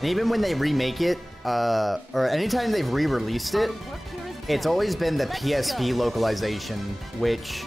And even when they remake it, uh, or anytime they've re-released it, Work here is it's always been the PSP localization, which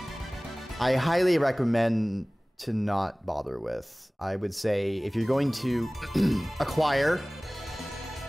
I highly recommend to not bother with. I would say if you're going to acquire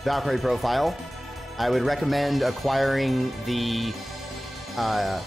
Valkyrie Profile, I would recommend acquiring the uh,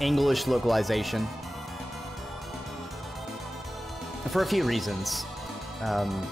English localization for a few reasons. Um,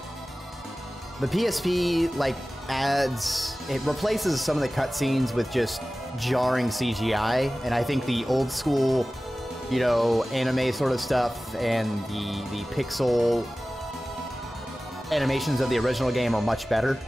the PSP like adds it replaces some of the cutscenes with just jarring CGI, and I think the old school, you know, anime sort of stuff and the the pixel animations of the original game are much better.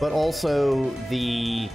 But also the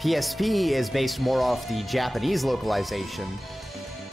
PSP is based more off the Japanese localization,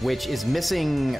which is missing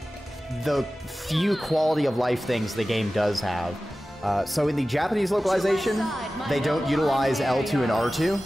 the few quality of life things the game does have. Uh, so in the Japanese localization, they don't utilize L2 and R2.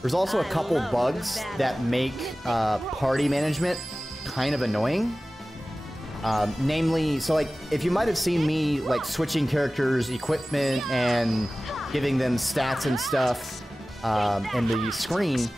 There's also a couple bugs that make uh, party management kind of annoying. Um, namely, so like if you might have seen me like switching characters, equipment, and giving them stats and stuff um, in the screen.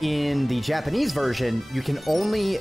In the Japanese version, you can only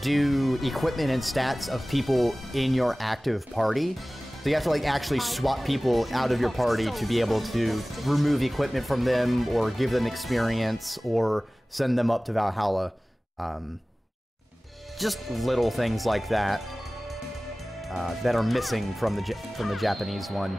do equipment and stats of people in your active party. So you have to like actually swap people out of your party to be able to remove equipment from them or give them experience or send them up to Valhalla. Um, just little things like that uh, that are missing from the from the Japanese one.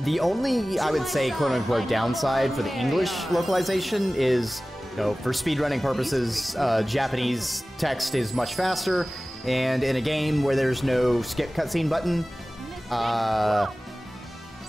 The only, I would say, quote unquote, downside for the English localization is, you know, for speedrunning purposes, uh, Japanese text is much faster, and in a game where there's no skip cutscene button, uh,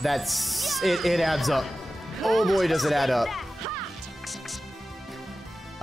that's it. It adds up. Oh boy, does it add up.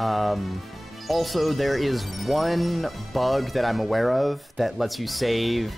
Um, also, there is one bug that I'm aware of that lets you save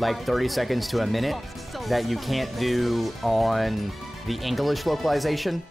like 30 seconds to a minute that you can't do on the English localization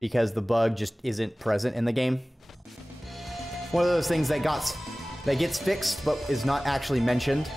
because the bug just isn't present in the game. One of those things that got that gets fixed but is not actually mentioned.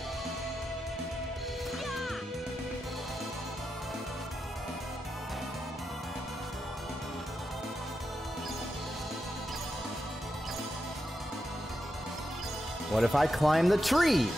What if I climb the tree?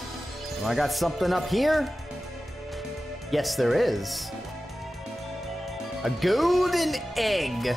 I got something up here? Yes, there is. A golden egg.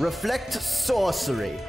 Reflect sorcery.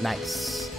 Nice.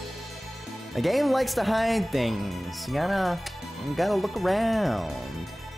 The game likes to hide things. You gotta, you gotta look around.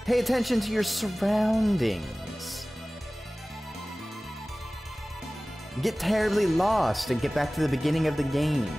Pay attention to your surroundings. Get terribly lost and get back to the beginning of the game.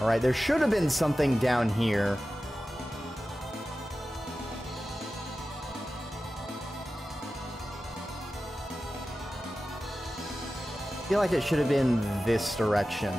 Alright, there should have been something down here. I feel like it should have been this direction.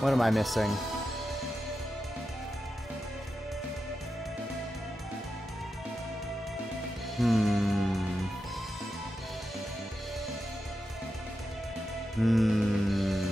What am I missing? Hmm. Hmm.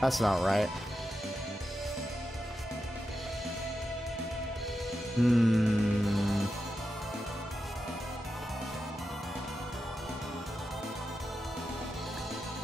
That's not right. Hmm.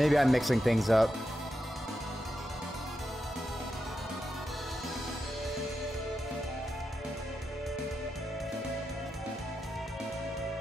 Maybe I'm mixing things up.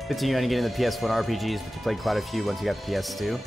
Continuing to get into the PS1 RPGs, but you played quite a few once you got the PS2.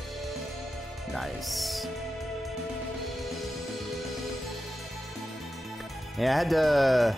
Nice. Yeah, I had to.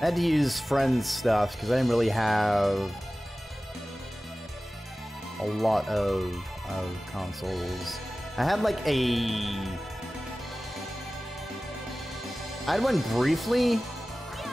I had to use friends stuff because I didn't really have a lot of of consoles. I had like a I had one briefly,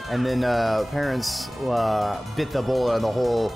and then uh, parents uh, bit the bullet on the whole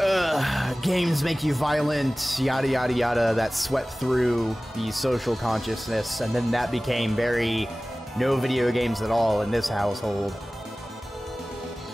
uh, games make you violent, yada yada yada. That swept through the social consciousness, and then that became very no video games at all in this household.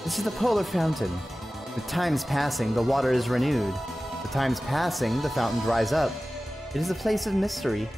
This is the polar fountain. The time's passing, the water is renewed. The time's passing, the fountain dries up. It is a place of mystery.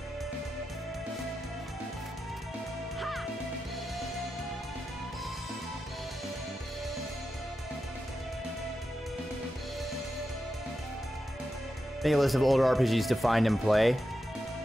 Make a list of older RPGs to find and play.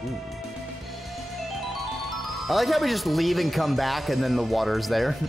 Ooh. I like how we just leave and come back and then the water's there.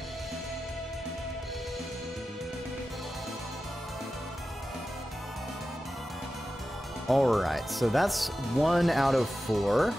Alright, so that's one out of four.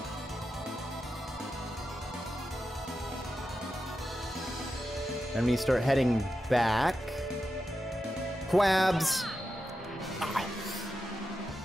Then we start heading back. Quabs!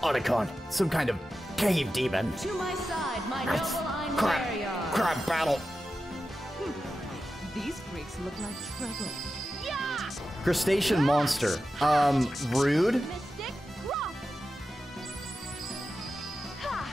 Otacon, some kind of cave demon. To my side, my noble Crab, Einherjar. crab battle. These freaks look like trouble. Yeah! Crustacean monster. Um, rude. Mystic Rock! Ha!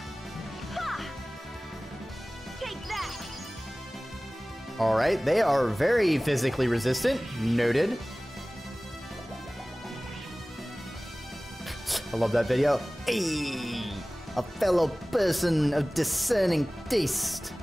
Ha! Take that! Alright, they are very physically resistant. Noted. I love that video. Hey, a fellow person of discerning taste.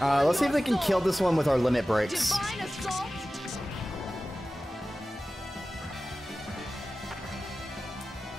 Uh, let's see if we can kill this one with our limit breaks.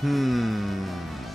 Hmm.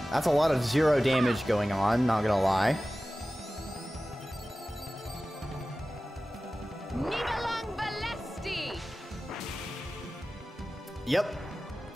That's a lot of zero damage going on, not gonna lie. Yep.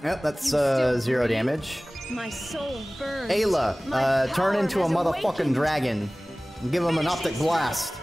Yep, that's uh, zero breathe? damage. My soul burns. Ayla, My uh, turn into a motherfucking awakened. dragon. And give him an optic blast.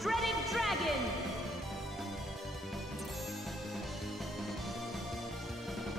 Dreaded dragon!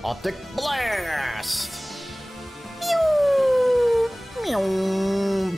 Optic blast! Meow. Meow.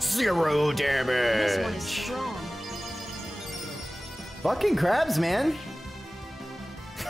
Zero This one is damage. strong. Fucking crabs, man.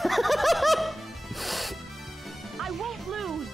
I won't lose!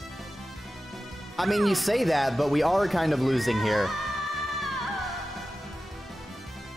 I mean, you say that, but we are kind of losing here.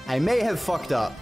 I may have fucked up.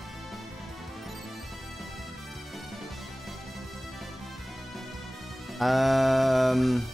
Um,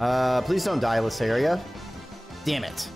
uh, please don't die, Lyseria. Damn it.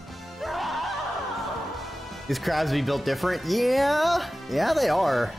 These crabs be built different? Yeah, yeah, they are.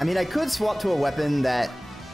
I mean, I could swap to a weapon that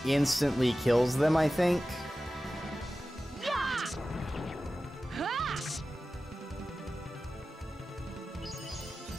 instantly kills them, I think.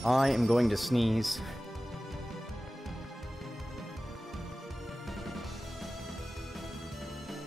I am going to sneeze.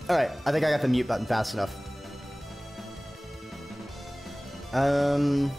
Alright, I think I got the mute button fast enough. Um...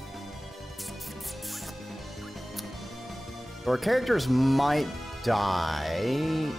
Our characters might die.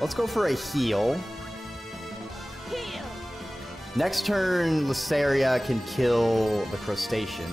Let's go for a heal. Heal! Next turn, Lyseria can kill the crustacean.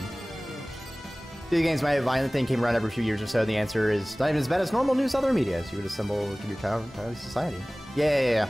Video games might have violent thing came around every few years or so. The answer is not even as bad as normal news other media. So you would assemble to of society. Yeah, yeah, yeah.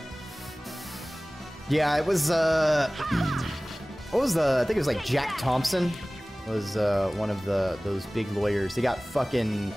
Yeah, it was, uh... what was the... I think it was like Jack Thompson was uh, one of the those big lawyers. He got fucking...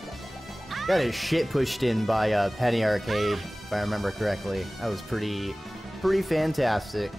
Got his shit pushed in by uh, Penny Arcade, if I remember correctly. That was pretty... Pretty fantastic.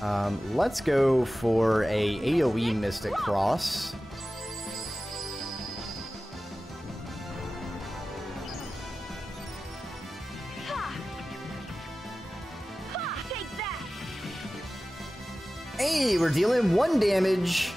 Um, let's go for a AoE Mystic Cross. Dealing one damage.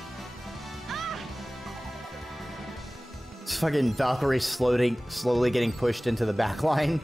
It's fucking Valkyrie slowly, slowly getting pushed into the back line.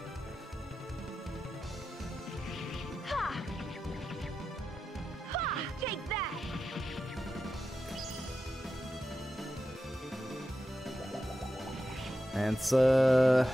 It's, uh...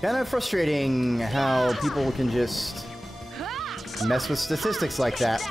Kind of frustrating how people can just mess with statistics like that.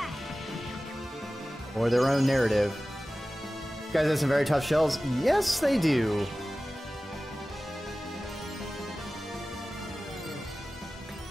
Or their own narrative. You guys have some very tough shells? Yes, they do.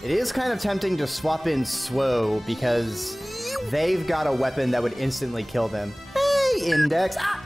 It is kind of tempting to swap in Suo because they've got a weapon that would instantly kill them. Hey, Index! Ah!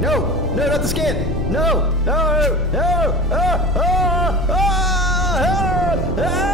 No! No, not the skin! No! No! No! Ah! Ah! Ah! Ah! Ah!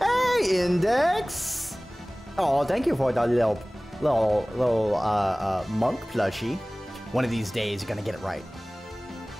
Hey, Index! Oh, thank you for that little, little, little, uh, uh, monk plushie. One of these days, you're gonna get it right.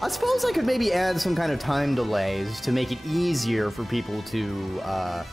I suppose I could maybe add some kind of time delays to make it easier for people to uh,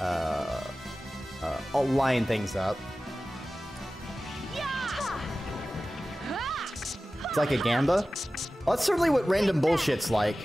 uh, uh, line things up. It's like a gamba. Well, that's certainly what random bullshit's like.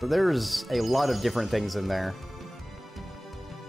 But there's a lot of different things in there.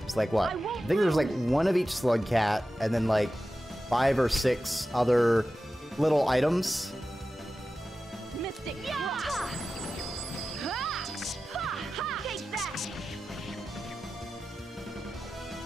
It's like what? I think there's like one of each slug cat, and then like five or six other little items.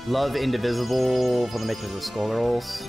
Love Indivisible for the makers of Skullgirls.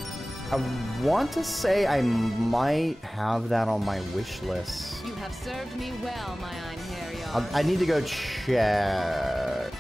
I want to say I might have that on my wish list. You have served me well, my Einherjar. I, I need to go check.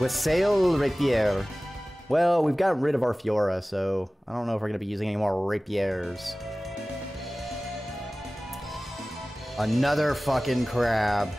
With Sail Rapier. Well, we've gotten rid of our Fiora, so I don't know if we're going to be using any more Rapiers. Another fucking crab.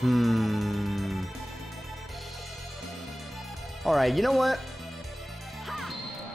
Hmm. Alright, you know what?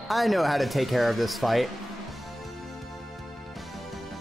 I know how to take care of this fight.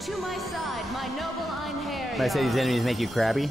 To my side, my noble Einherjar. I say these enemies make you crabby?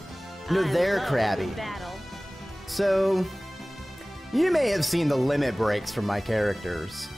No, I they're crabby. So, you may have seen the limit breaks from my characters.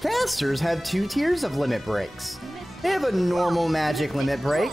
Casters have two tiers of limit breaks. They have a normal magic limit break,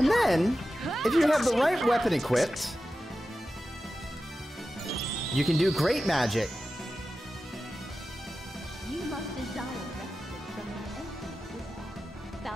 and then, if you have the right weapon equipped, you can do great magic.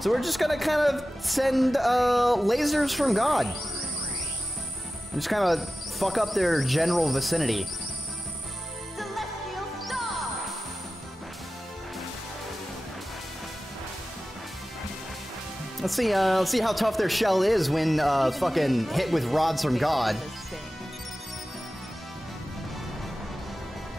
So we're just gonna kind of send uh, lasers from God. And just kind of fuck up their general vicinity. Let's see. Uh, let's see how tough their shell is when uh, fucking hit with rods from God.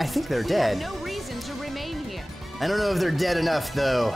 I think they're dead. No reason to remain here. I don't know if they're dead enough though.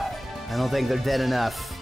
I don't think they're dead enough.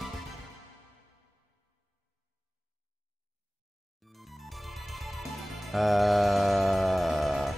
Uh,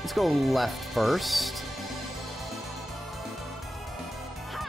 let's go left first.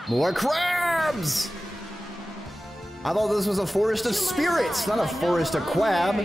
More crabs! I thought this was a forest of spirits, not a forest of quab.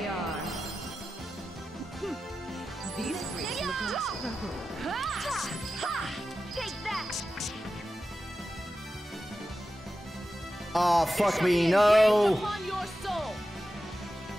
Aw, fuck me, no! upon your soul.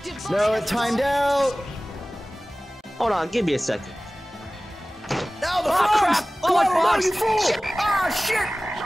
Divine No, it timed out! Hold on, give me a second. No, the Oh, frogs! crap! Oh, my no, frogs! you fool! Ah, shit!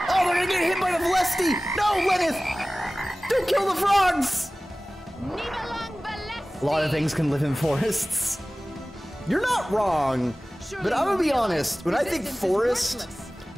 Oh, they're gonna get hit by the Valesti! No, Lenneth! Don't kill the frogs! A lot of things can live in forests. You're not wrong, but I'm gonna be honest. When I think forest,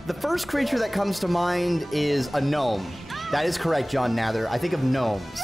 the first creature that comes to mind is a gnome. That is correct, John Nather. I think of gnomes.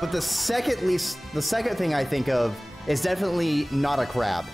But the second least, the second thing I think of is definitely not a crab.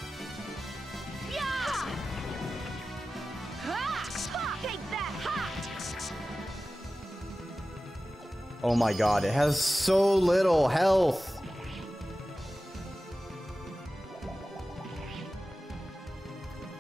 Oh my god, it has so little health.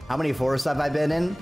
How many forests have I been in?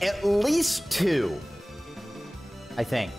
At least two. I think.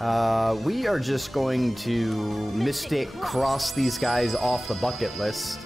Uh, we are just going to Mystic cross these guys off the bucket list.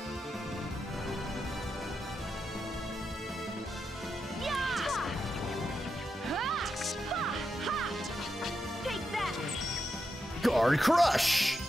Guard Crush!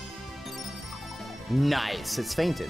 Nice, it's fainted.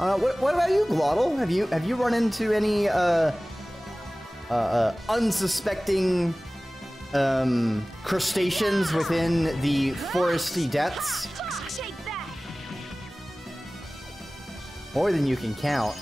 Uh, what, what about you, Glottal? Have you have you run into any uh, uh, uh unsuspecting um, crustaceans within the foresty depths? More than you can count.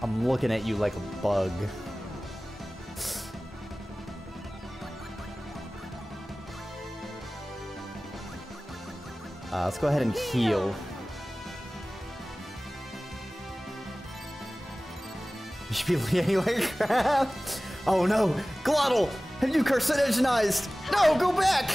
I'm looking at you like a bug. Uh, let's go ahead and heal. You should be leaning like crap. Oh no, Glottal, have you carcinogenized? No, go back.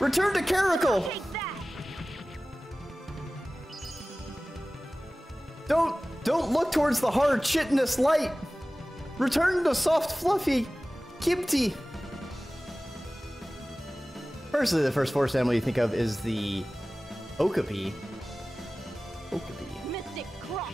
Return to Caracal. Don't don't look towards the hard chitinous light. Return to soft, fluffy Kipti. Personally, the first forest animal you think of is the Okapi. Okapi. Mystic Cross!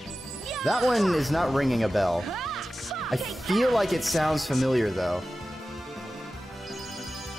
Yeah! That one is not ringing a bell. I feel like it sounds familiar though.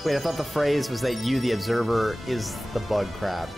Wait, I thought the phrase was that you, the observer, is the bug crab.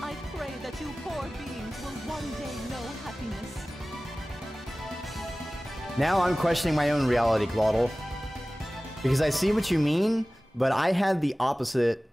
I pray that you poor beings will one day know happiness. Now I'm questioning my own reality, Glottal. Because I see what you mean, but I had the opposite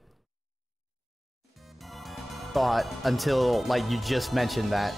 thought until, like, you just mentioned that.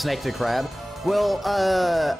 Snake to crab. Well, uh,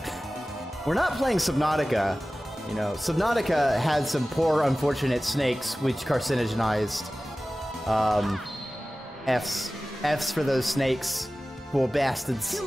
we're not playing Subnautica. You know, Subnautica had some poor, unfortunate snakes which carcinogenized. Um, F's. F's for those snakes. Poor bastards.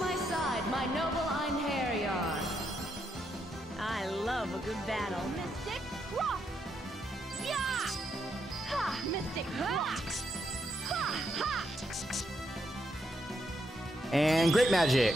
And great magic.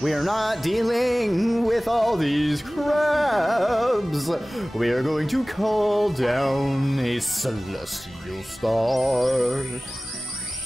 We are not dealing with all these crabs. We are going to call down a celestial star.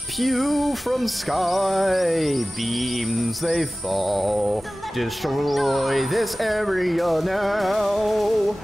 Pew from sky, beams they fall. Destroy this area now.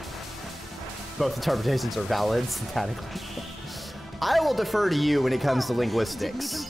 Both interpretations are valid syntactically. I will defer to you when it comes to linguistics.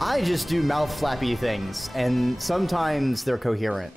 I just do mouth flappy things, and sometimes they're coherent.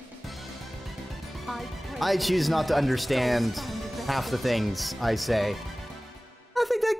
I, choose not to understand find the best half the things I say. I think that,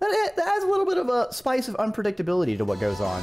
that that adds a little bit of a spice of unpredictability to what goes on.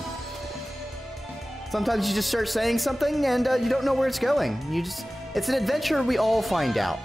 Sometimes you just start saying something and uh, you don't know where it's going. You just it's an adventure we all find out.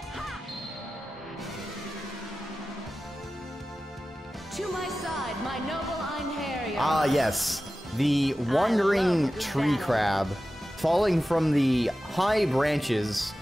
To my side, my noble Einherjar. Ah, yes. The wandering tree crab falling from the high branches,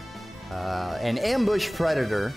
uh, an ambush predator.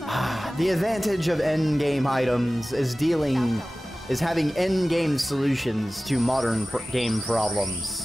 That! The advantage of endgame items is dealing, is having endgame solutions to modern pr- game problems.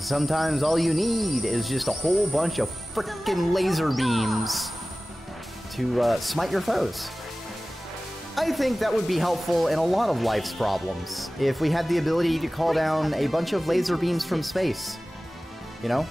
Sometimes all you need is just a whole bunch of frickin' laser beams to uh, smite your foes. I think that would be helpful in a lot of life's problems if we had the ability to call down a bunch of laser beams from space. You know?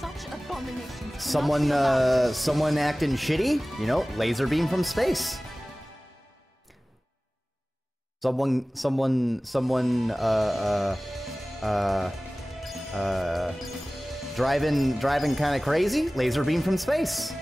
Such abominations. cannot Someone, uh, someone acting shitty, you know, laser beam from space. Someone, someone, someone, uh, uh, uh, uh, Driving, driving kind of crazy. Laser beam from space.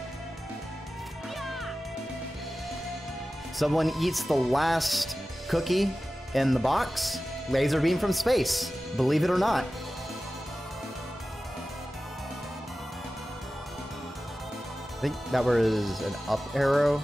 Someone eats the last cookie in the box. Laser beam from space. Believe it or not. I think that was an up arrow.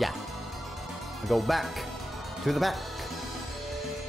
Yeah. I go back. To the back.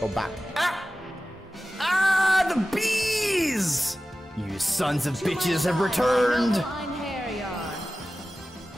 Go back. Ah! Ah, the bees! You sons of To bitches have returned!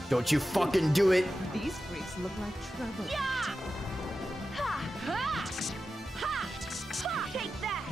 Don't you fucking do it! These freaks look like trouble. Ha! Ha! Ha! Ha! Take that!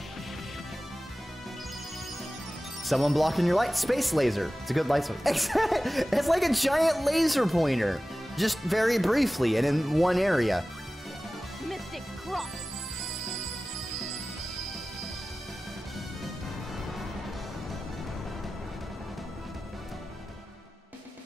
Someone blocking your light. Space laser. It's a good light source. it's like a giant laser pointer. Just very briefly and in one area.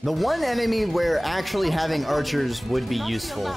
The one enemy where actually having archers would be useful.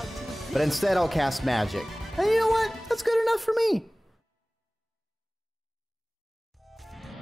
But instead I'll cast magic. And you know what? That's good enough for me.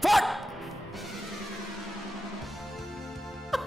Fuck!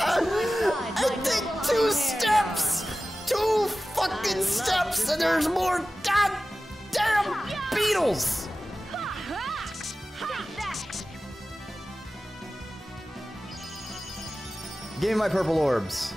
I take two steps! Two fucking steps and there's more goddamn beetles! Give me my purple orbs.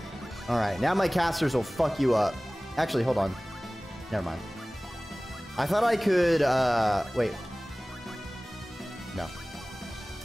Alright, now my casters will fuck you up. Actually, hold on. Never mind. I thought I could, uh, wait. No.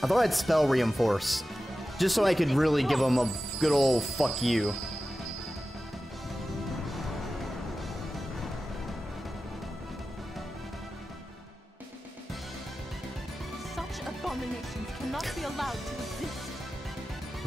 I thought I'd spell reinforce. Just so I could really give them a good old fuck you.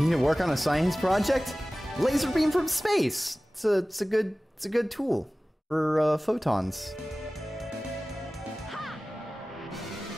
Need to work on a science project? Laser beam from space. It's a, it's a good, it's a good tool for uh, photons.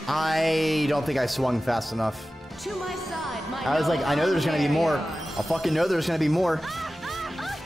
I don't think I swung fast enough. To my side, my I was like, I know there's gonna be more. I fucking know there's gonna be more. Ah, ah, ah.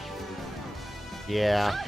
Yeah.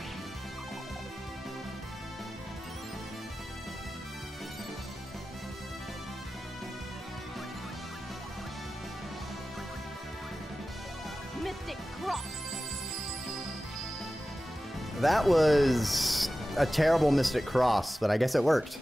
That was a terrible Mystic Cross, but I guess it worked.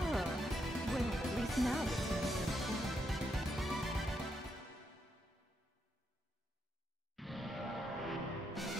Huh. Well, at least now it's.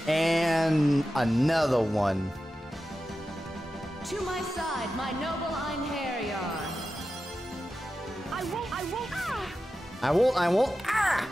And another one. To my side, my noble Einherjar. I won't, I won't, ah! I won't, I won't. Ah!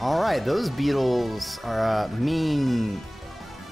Alright, those beetles are uh, mean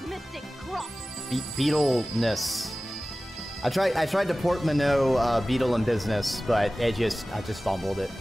Mystic Cross! be- beetleness. I tried I tried to portmanteau uh, beetle and business, but it just I just fumbled it.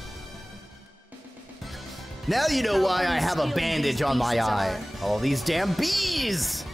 Now you know why I have a bandage on my eye. All these damn bees!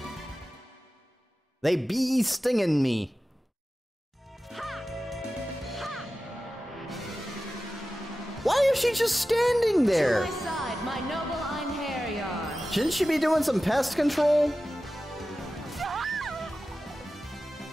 They bee stinging me. Why is she just standing there? My noble Einherjar. Shouldn't she be doing some pest control?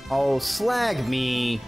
Oh, slag me.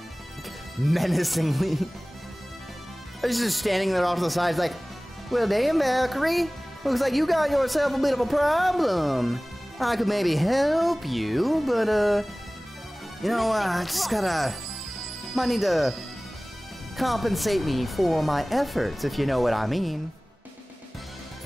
Menacingly. She's just standing there off to the side, like, well, damn, Valkyrie. Looks like you got yourself a bit of a problem. I could maybe help you, but, uh, you know, uh, I just gotta, might need to compensate me for my efforts, if you know what I mean.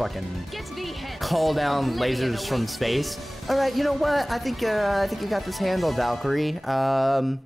Fucking Get thee hence. call down lasers from space. All right, you know what? I think uh, I think you got this handled, Valkyrie. Um,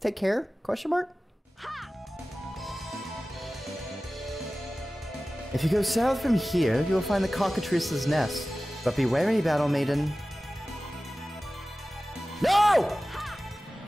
take care? Question mark. If you go south from here, you will find the cockatrice's nest. But be wary, Battle Maiden. No!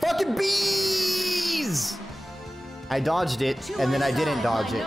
Fucking bees! I dodged it, and then I didn't dodge it.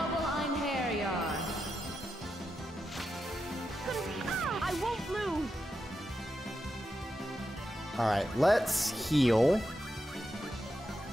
All right, let's heal.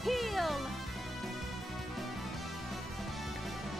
Heal!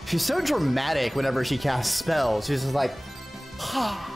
She's so dramatic whenever she casts spells. She's just like, ha,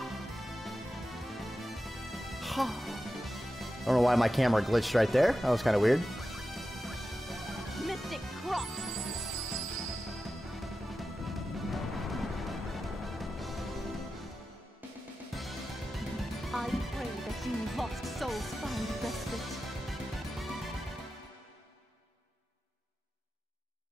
ha. don't know why my camera glitched right there. That was kind of weird.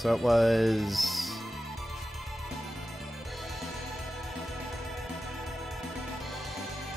So it was.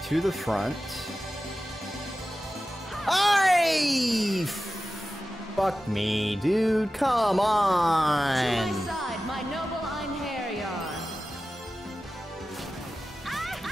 To the front. I. Fuck me, dude. Come To on. my side, my noble Einherjar.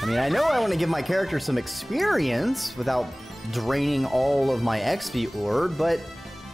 I mean, I know I want to give my character some experience without draining all of my XP orb, but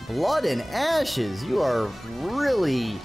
blood and ashes, you are really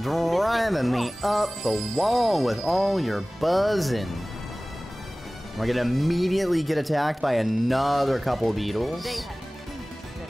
driving me up the wall with all your buzzing. We're gonna immediately get attacked by another couple beetles. They have trees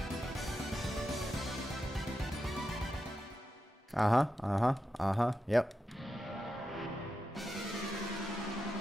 Uh huh. Uh huh. Uh huh. Yep.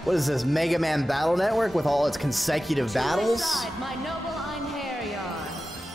What is this Mega Man Battle Network with all its consecutive battles?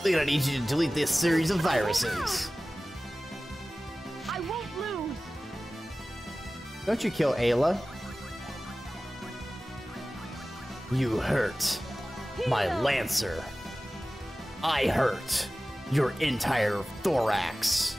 Side, my noble Einherjar. We're gonna need you to delete this series of viruses. I won't lose. Don't you kill Ayla? You hurt my Lancer. I hurt your entire thorax.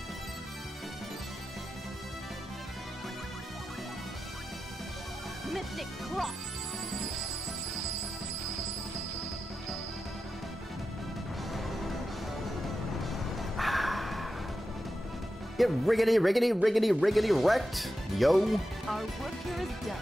Get riggedy, riggedy, riggedy, riggedy wrecked, yo. Our work here is done.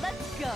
Let's go.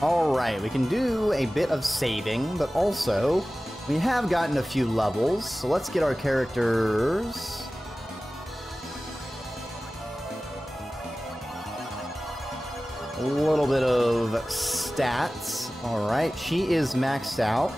Alright, we can do a bit of saving, but also we have gotten a few levels, so let's get our characters. A little bit of stats. Alright, she is maxed out.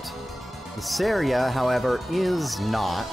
Lyseria, however, is not.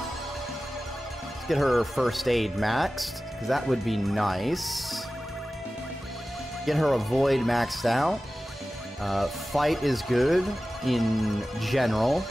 Let's get her first aid maxed, because that would be nice. Get her avoid maxed out. Uh, fight is good in general.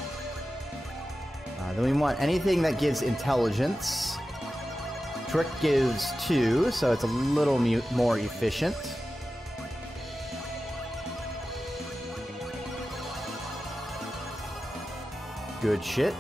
Uh, then we want anything that gives intelligence. Trick gives two, so it's a little more efficient. Good shit.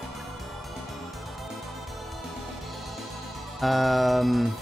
Um.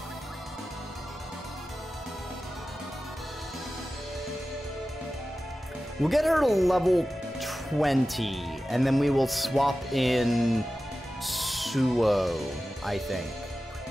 We'll get her to level 20, and then we will swap in Suo, I think.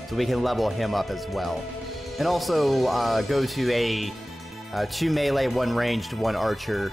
So we can level him up as well. And also uh, go to a uh, two melee, one ranged, one archer,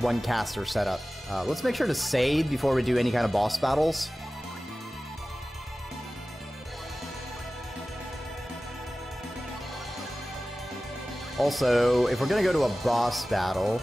one caster setup. Uh, let's make sure to save before we do any kind of boss battles. Also, if we're gonna go to a boss battle,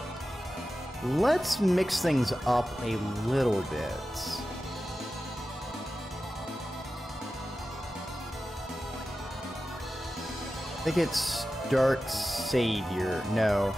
let's mix things up a little bit. I think it's Dark Savior. No.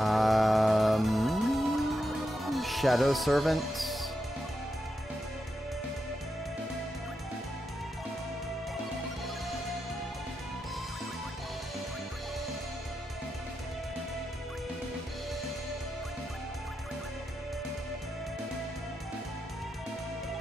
Um, Shadow Servant.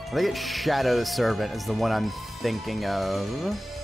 I think it's Shadow Servant is the one I'm thinking of.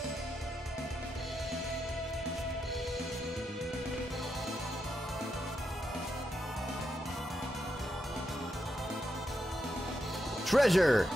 Treasure!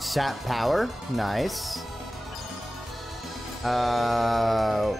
Sap power, nice. Uh,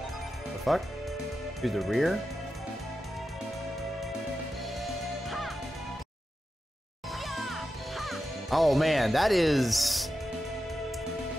the fuck? To the rear? Oh man, that is...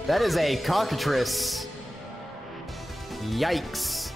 That is a cockatrice. Yikes.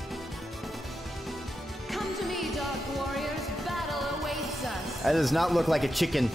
Come to me, Dark Warriors. Battle awaits us. That does not look like a chicken.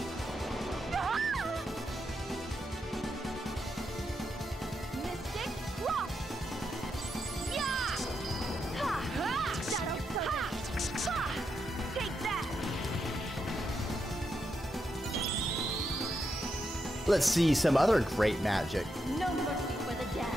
Let's see some other great magic. No mercy for the damned.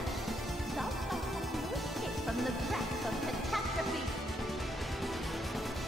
South Park has no escape from the wrath of catastrophe.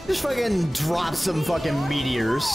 Just fucking drop some fucking meteors.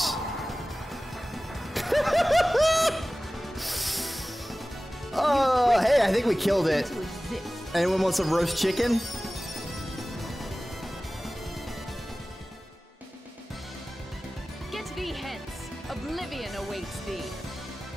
oh, hey, I think we killed it. Anyone want some roast chicken?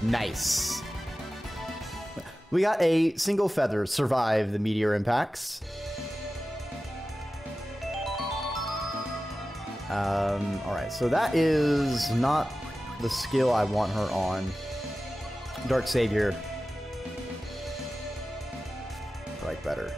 Nice. We got a single feather survive the meteor impacts. Um, alright, so that is not the skill I want her on. Dark Savior. I like better.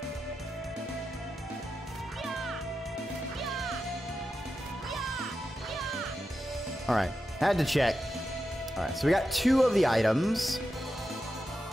Alright, had to check. Alright, so we got two of the items.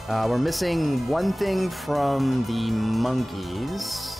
Uh, we're missing one thing from the monkeys.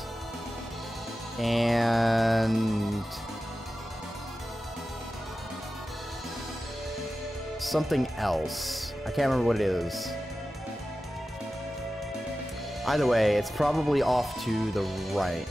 And... Something else. I can't remember what it is. Either way, it's probably off to the right.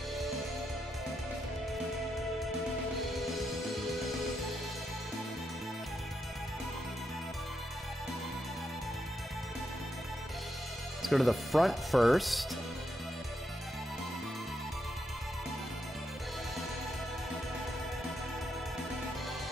Let's go to the front first.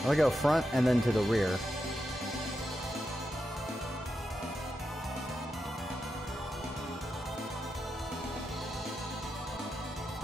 I'm gonna go front and then to the rear.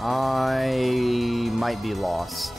I might be lost.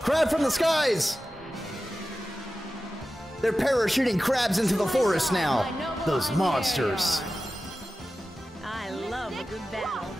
Crab from the skies! They're parachuting crabs into the forest now. Those monsters. I love a good battle.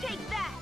Take that!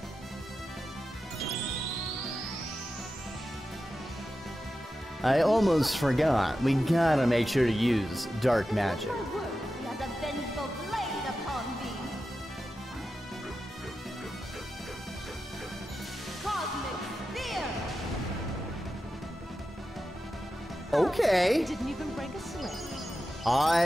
I almost forgot. We gotta make sure to use dark magic.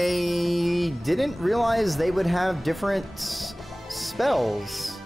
I didn't realize they would have different spells.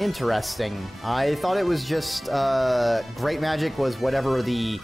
Interesting. I thought it was just uh, great magic was whatever the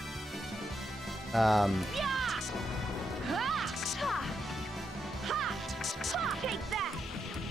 um,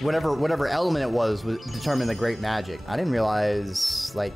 whatever whatever element it was would determine the great magic. I didn't realize like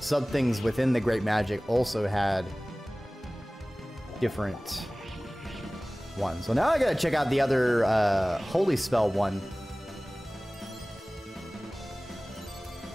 sub things within the great magic also had different ones. So now I gotta check out the other uh, holy spell one.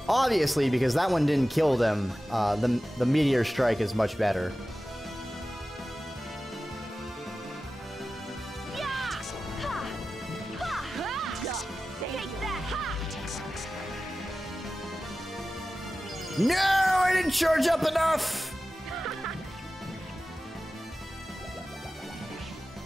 Obviously, because that one didn't kill them, uh, the the meteor strike is much better. No, I didn't charge up enough.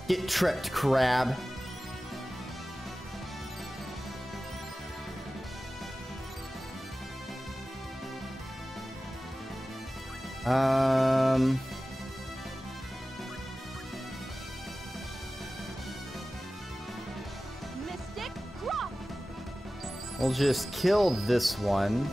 Get tripped, crab. Um. Mystic Cross. We'll just kill this one.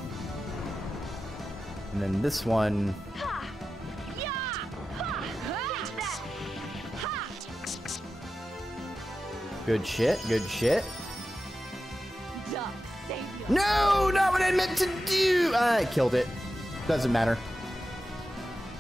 And then this one. Good shit, good shit. No, not what I meant to do! I killed it. Doesn't matter.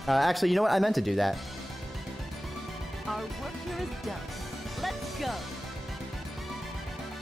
Uh, actually, you know what? I meant to do that. Our work here is done. Let's go.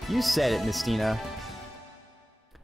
You said it, Mystina.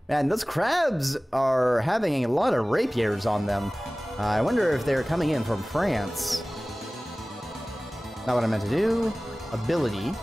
Man, those crabs are having a lot of rapiers on them. Uh, I wonder if they're coming in from France. Not what I meant to do. Ability.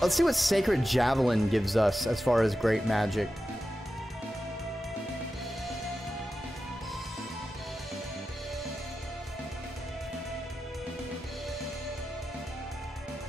Let's see what Sacred Javelin gives us as far as great magic.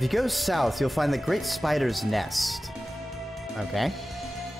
If you go south, you'll find the Great Spider's Nest. Okay.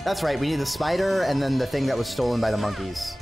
That's right, we need the spider and then the thing that was stolen by the monkeys.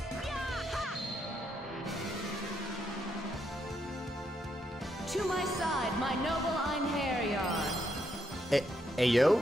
Hey, hey?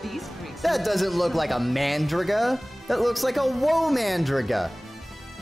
These freaks. That doesn't look like a Mandriga. That looks like a Womandriga.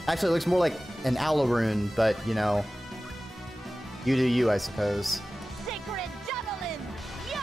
Actually, it looks more like an Alraune, but, you know, you do you, I suppose. Sacred javelin! Yeah!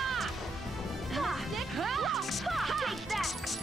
Ha! Ha! Ha! Take that!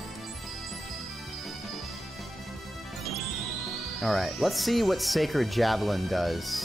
All right, let's see what Sacred Javelin does.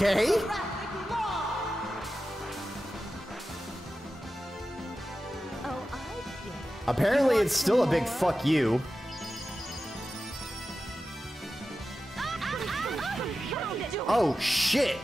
Okay. Apparently, it's still a big fuck you. Oh, shit.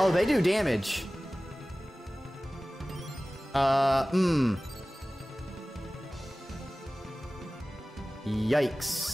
Oh, they do damage. Uh, hmm. Yikes.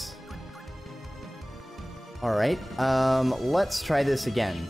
Alright, um, let's try this again.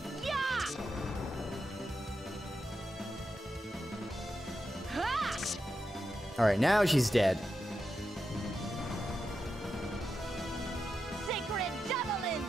Alright, now she's dead. Sacred javelin!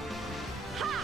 Ha!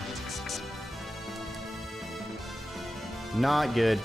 Not good.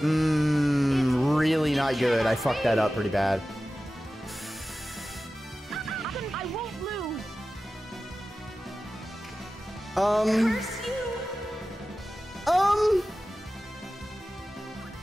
Mmm, really not good. I fucked that up pretty bad. Um, Curse you! um...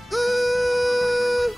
mm,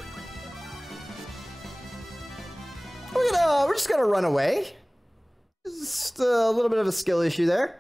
we're gonna, we're just gonna run away. Just a little bit of a skill issue there.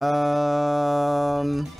Um...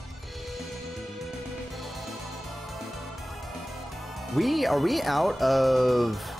We, are we out of...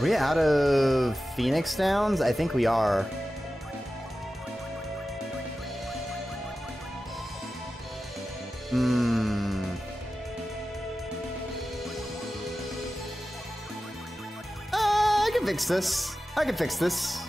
Are we out of Phoenix Downs? I think we are. Hmm. Uh, I can fix this. I can fix this.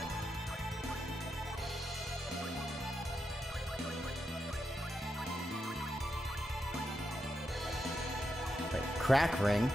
Wait, crack ring?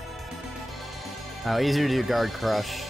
Oh, easier to do guard crush.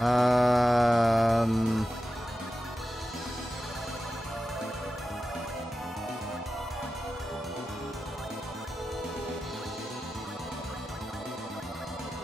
Um.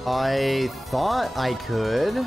I thought I could.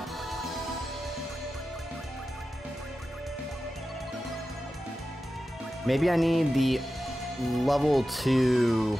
Maybe I need the level 2...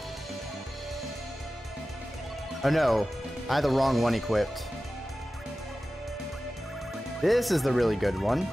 Oh no, I had the wrong one equipped. This is the really good one.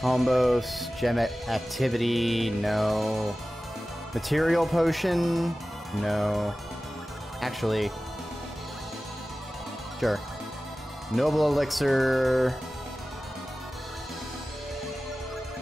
Combos, gem activity, no. Material potion, no. Actually, sure. Noble elixir.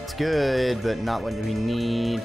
It's good, but not what we need.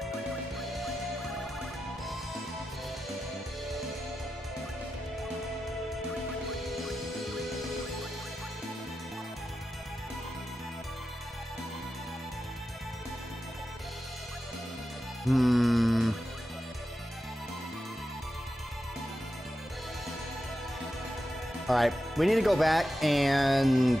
Go back and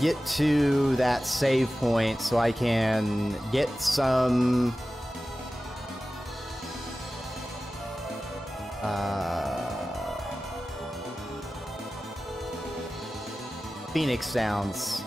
get to that save point so I can get some uh Phoenix Downs.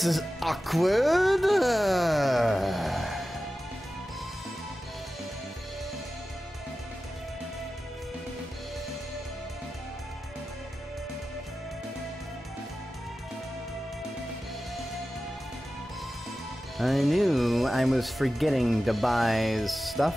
This is awkward. I knew I was forgetting to buy stuff.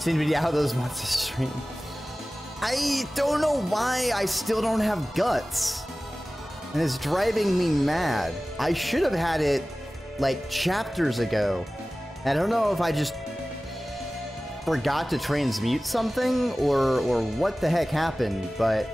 Seem to be how those monsters stream. I don't know why I still don't have guts. And it's driving me mad. I should have had it like chapters ago. I don't know if I just forgot to transmute something or or what the heck happened, but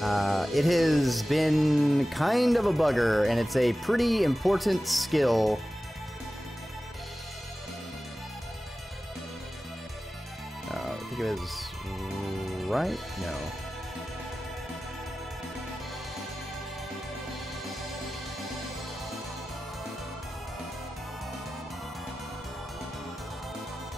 uh, it has been kind of a bugger, and it's a pretty important skill.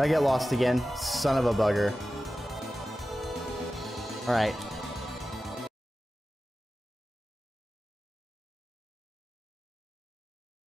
I get lost again. Son of a bugger. Alright.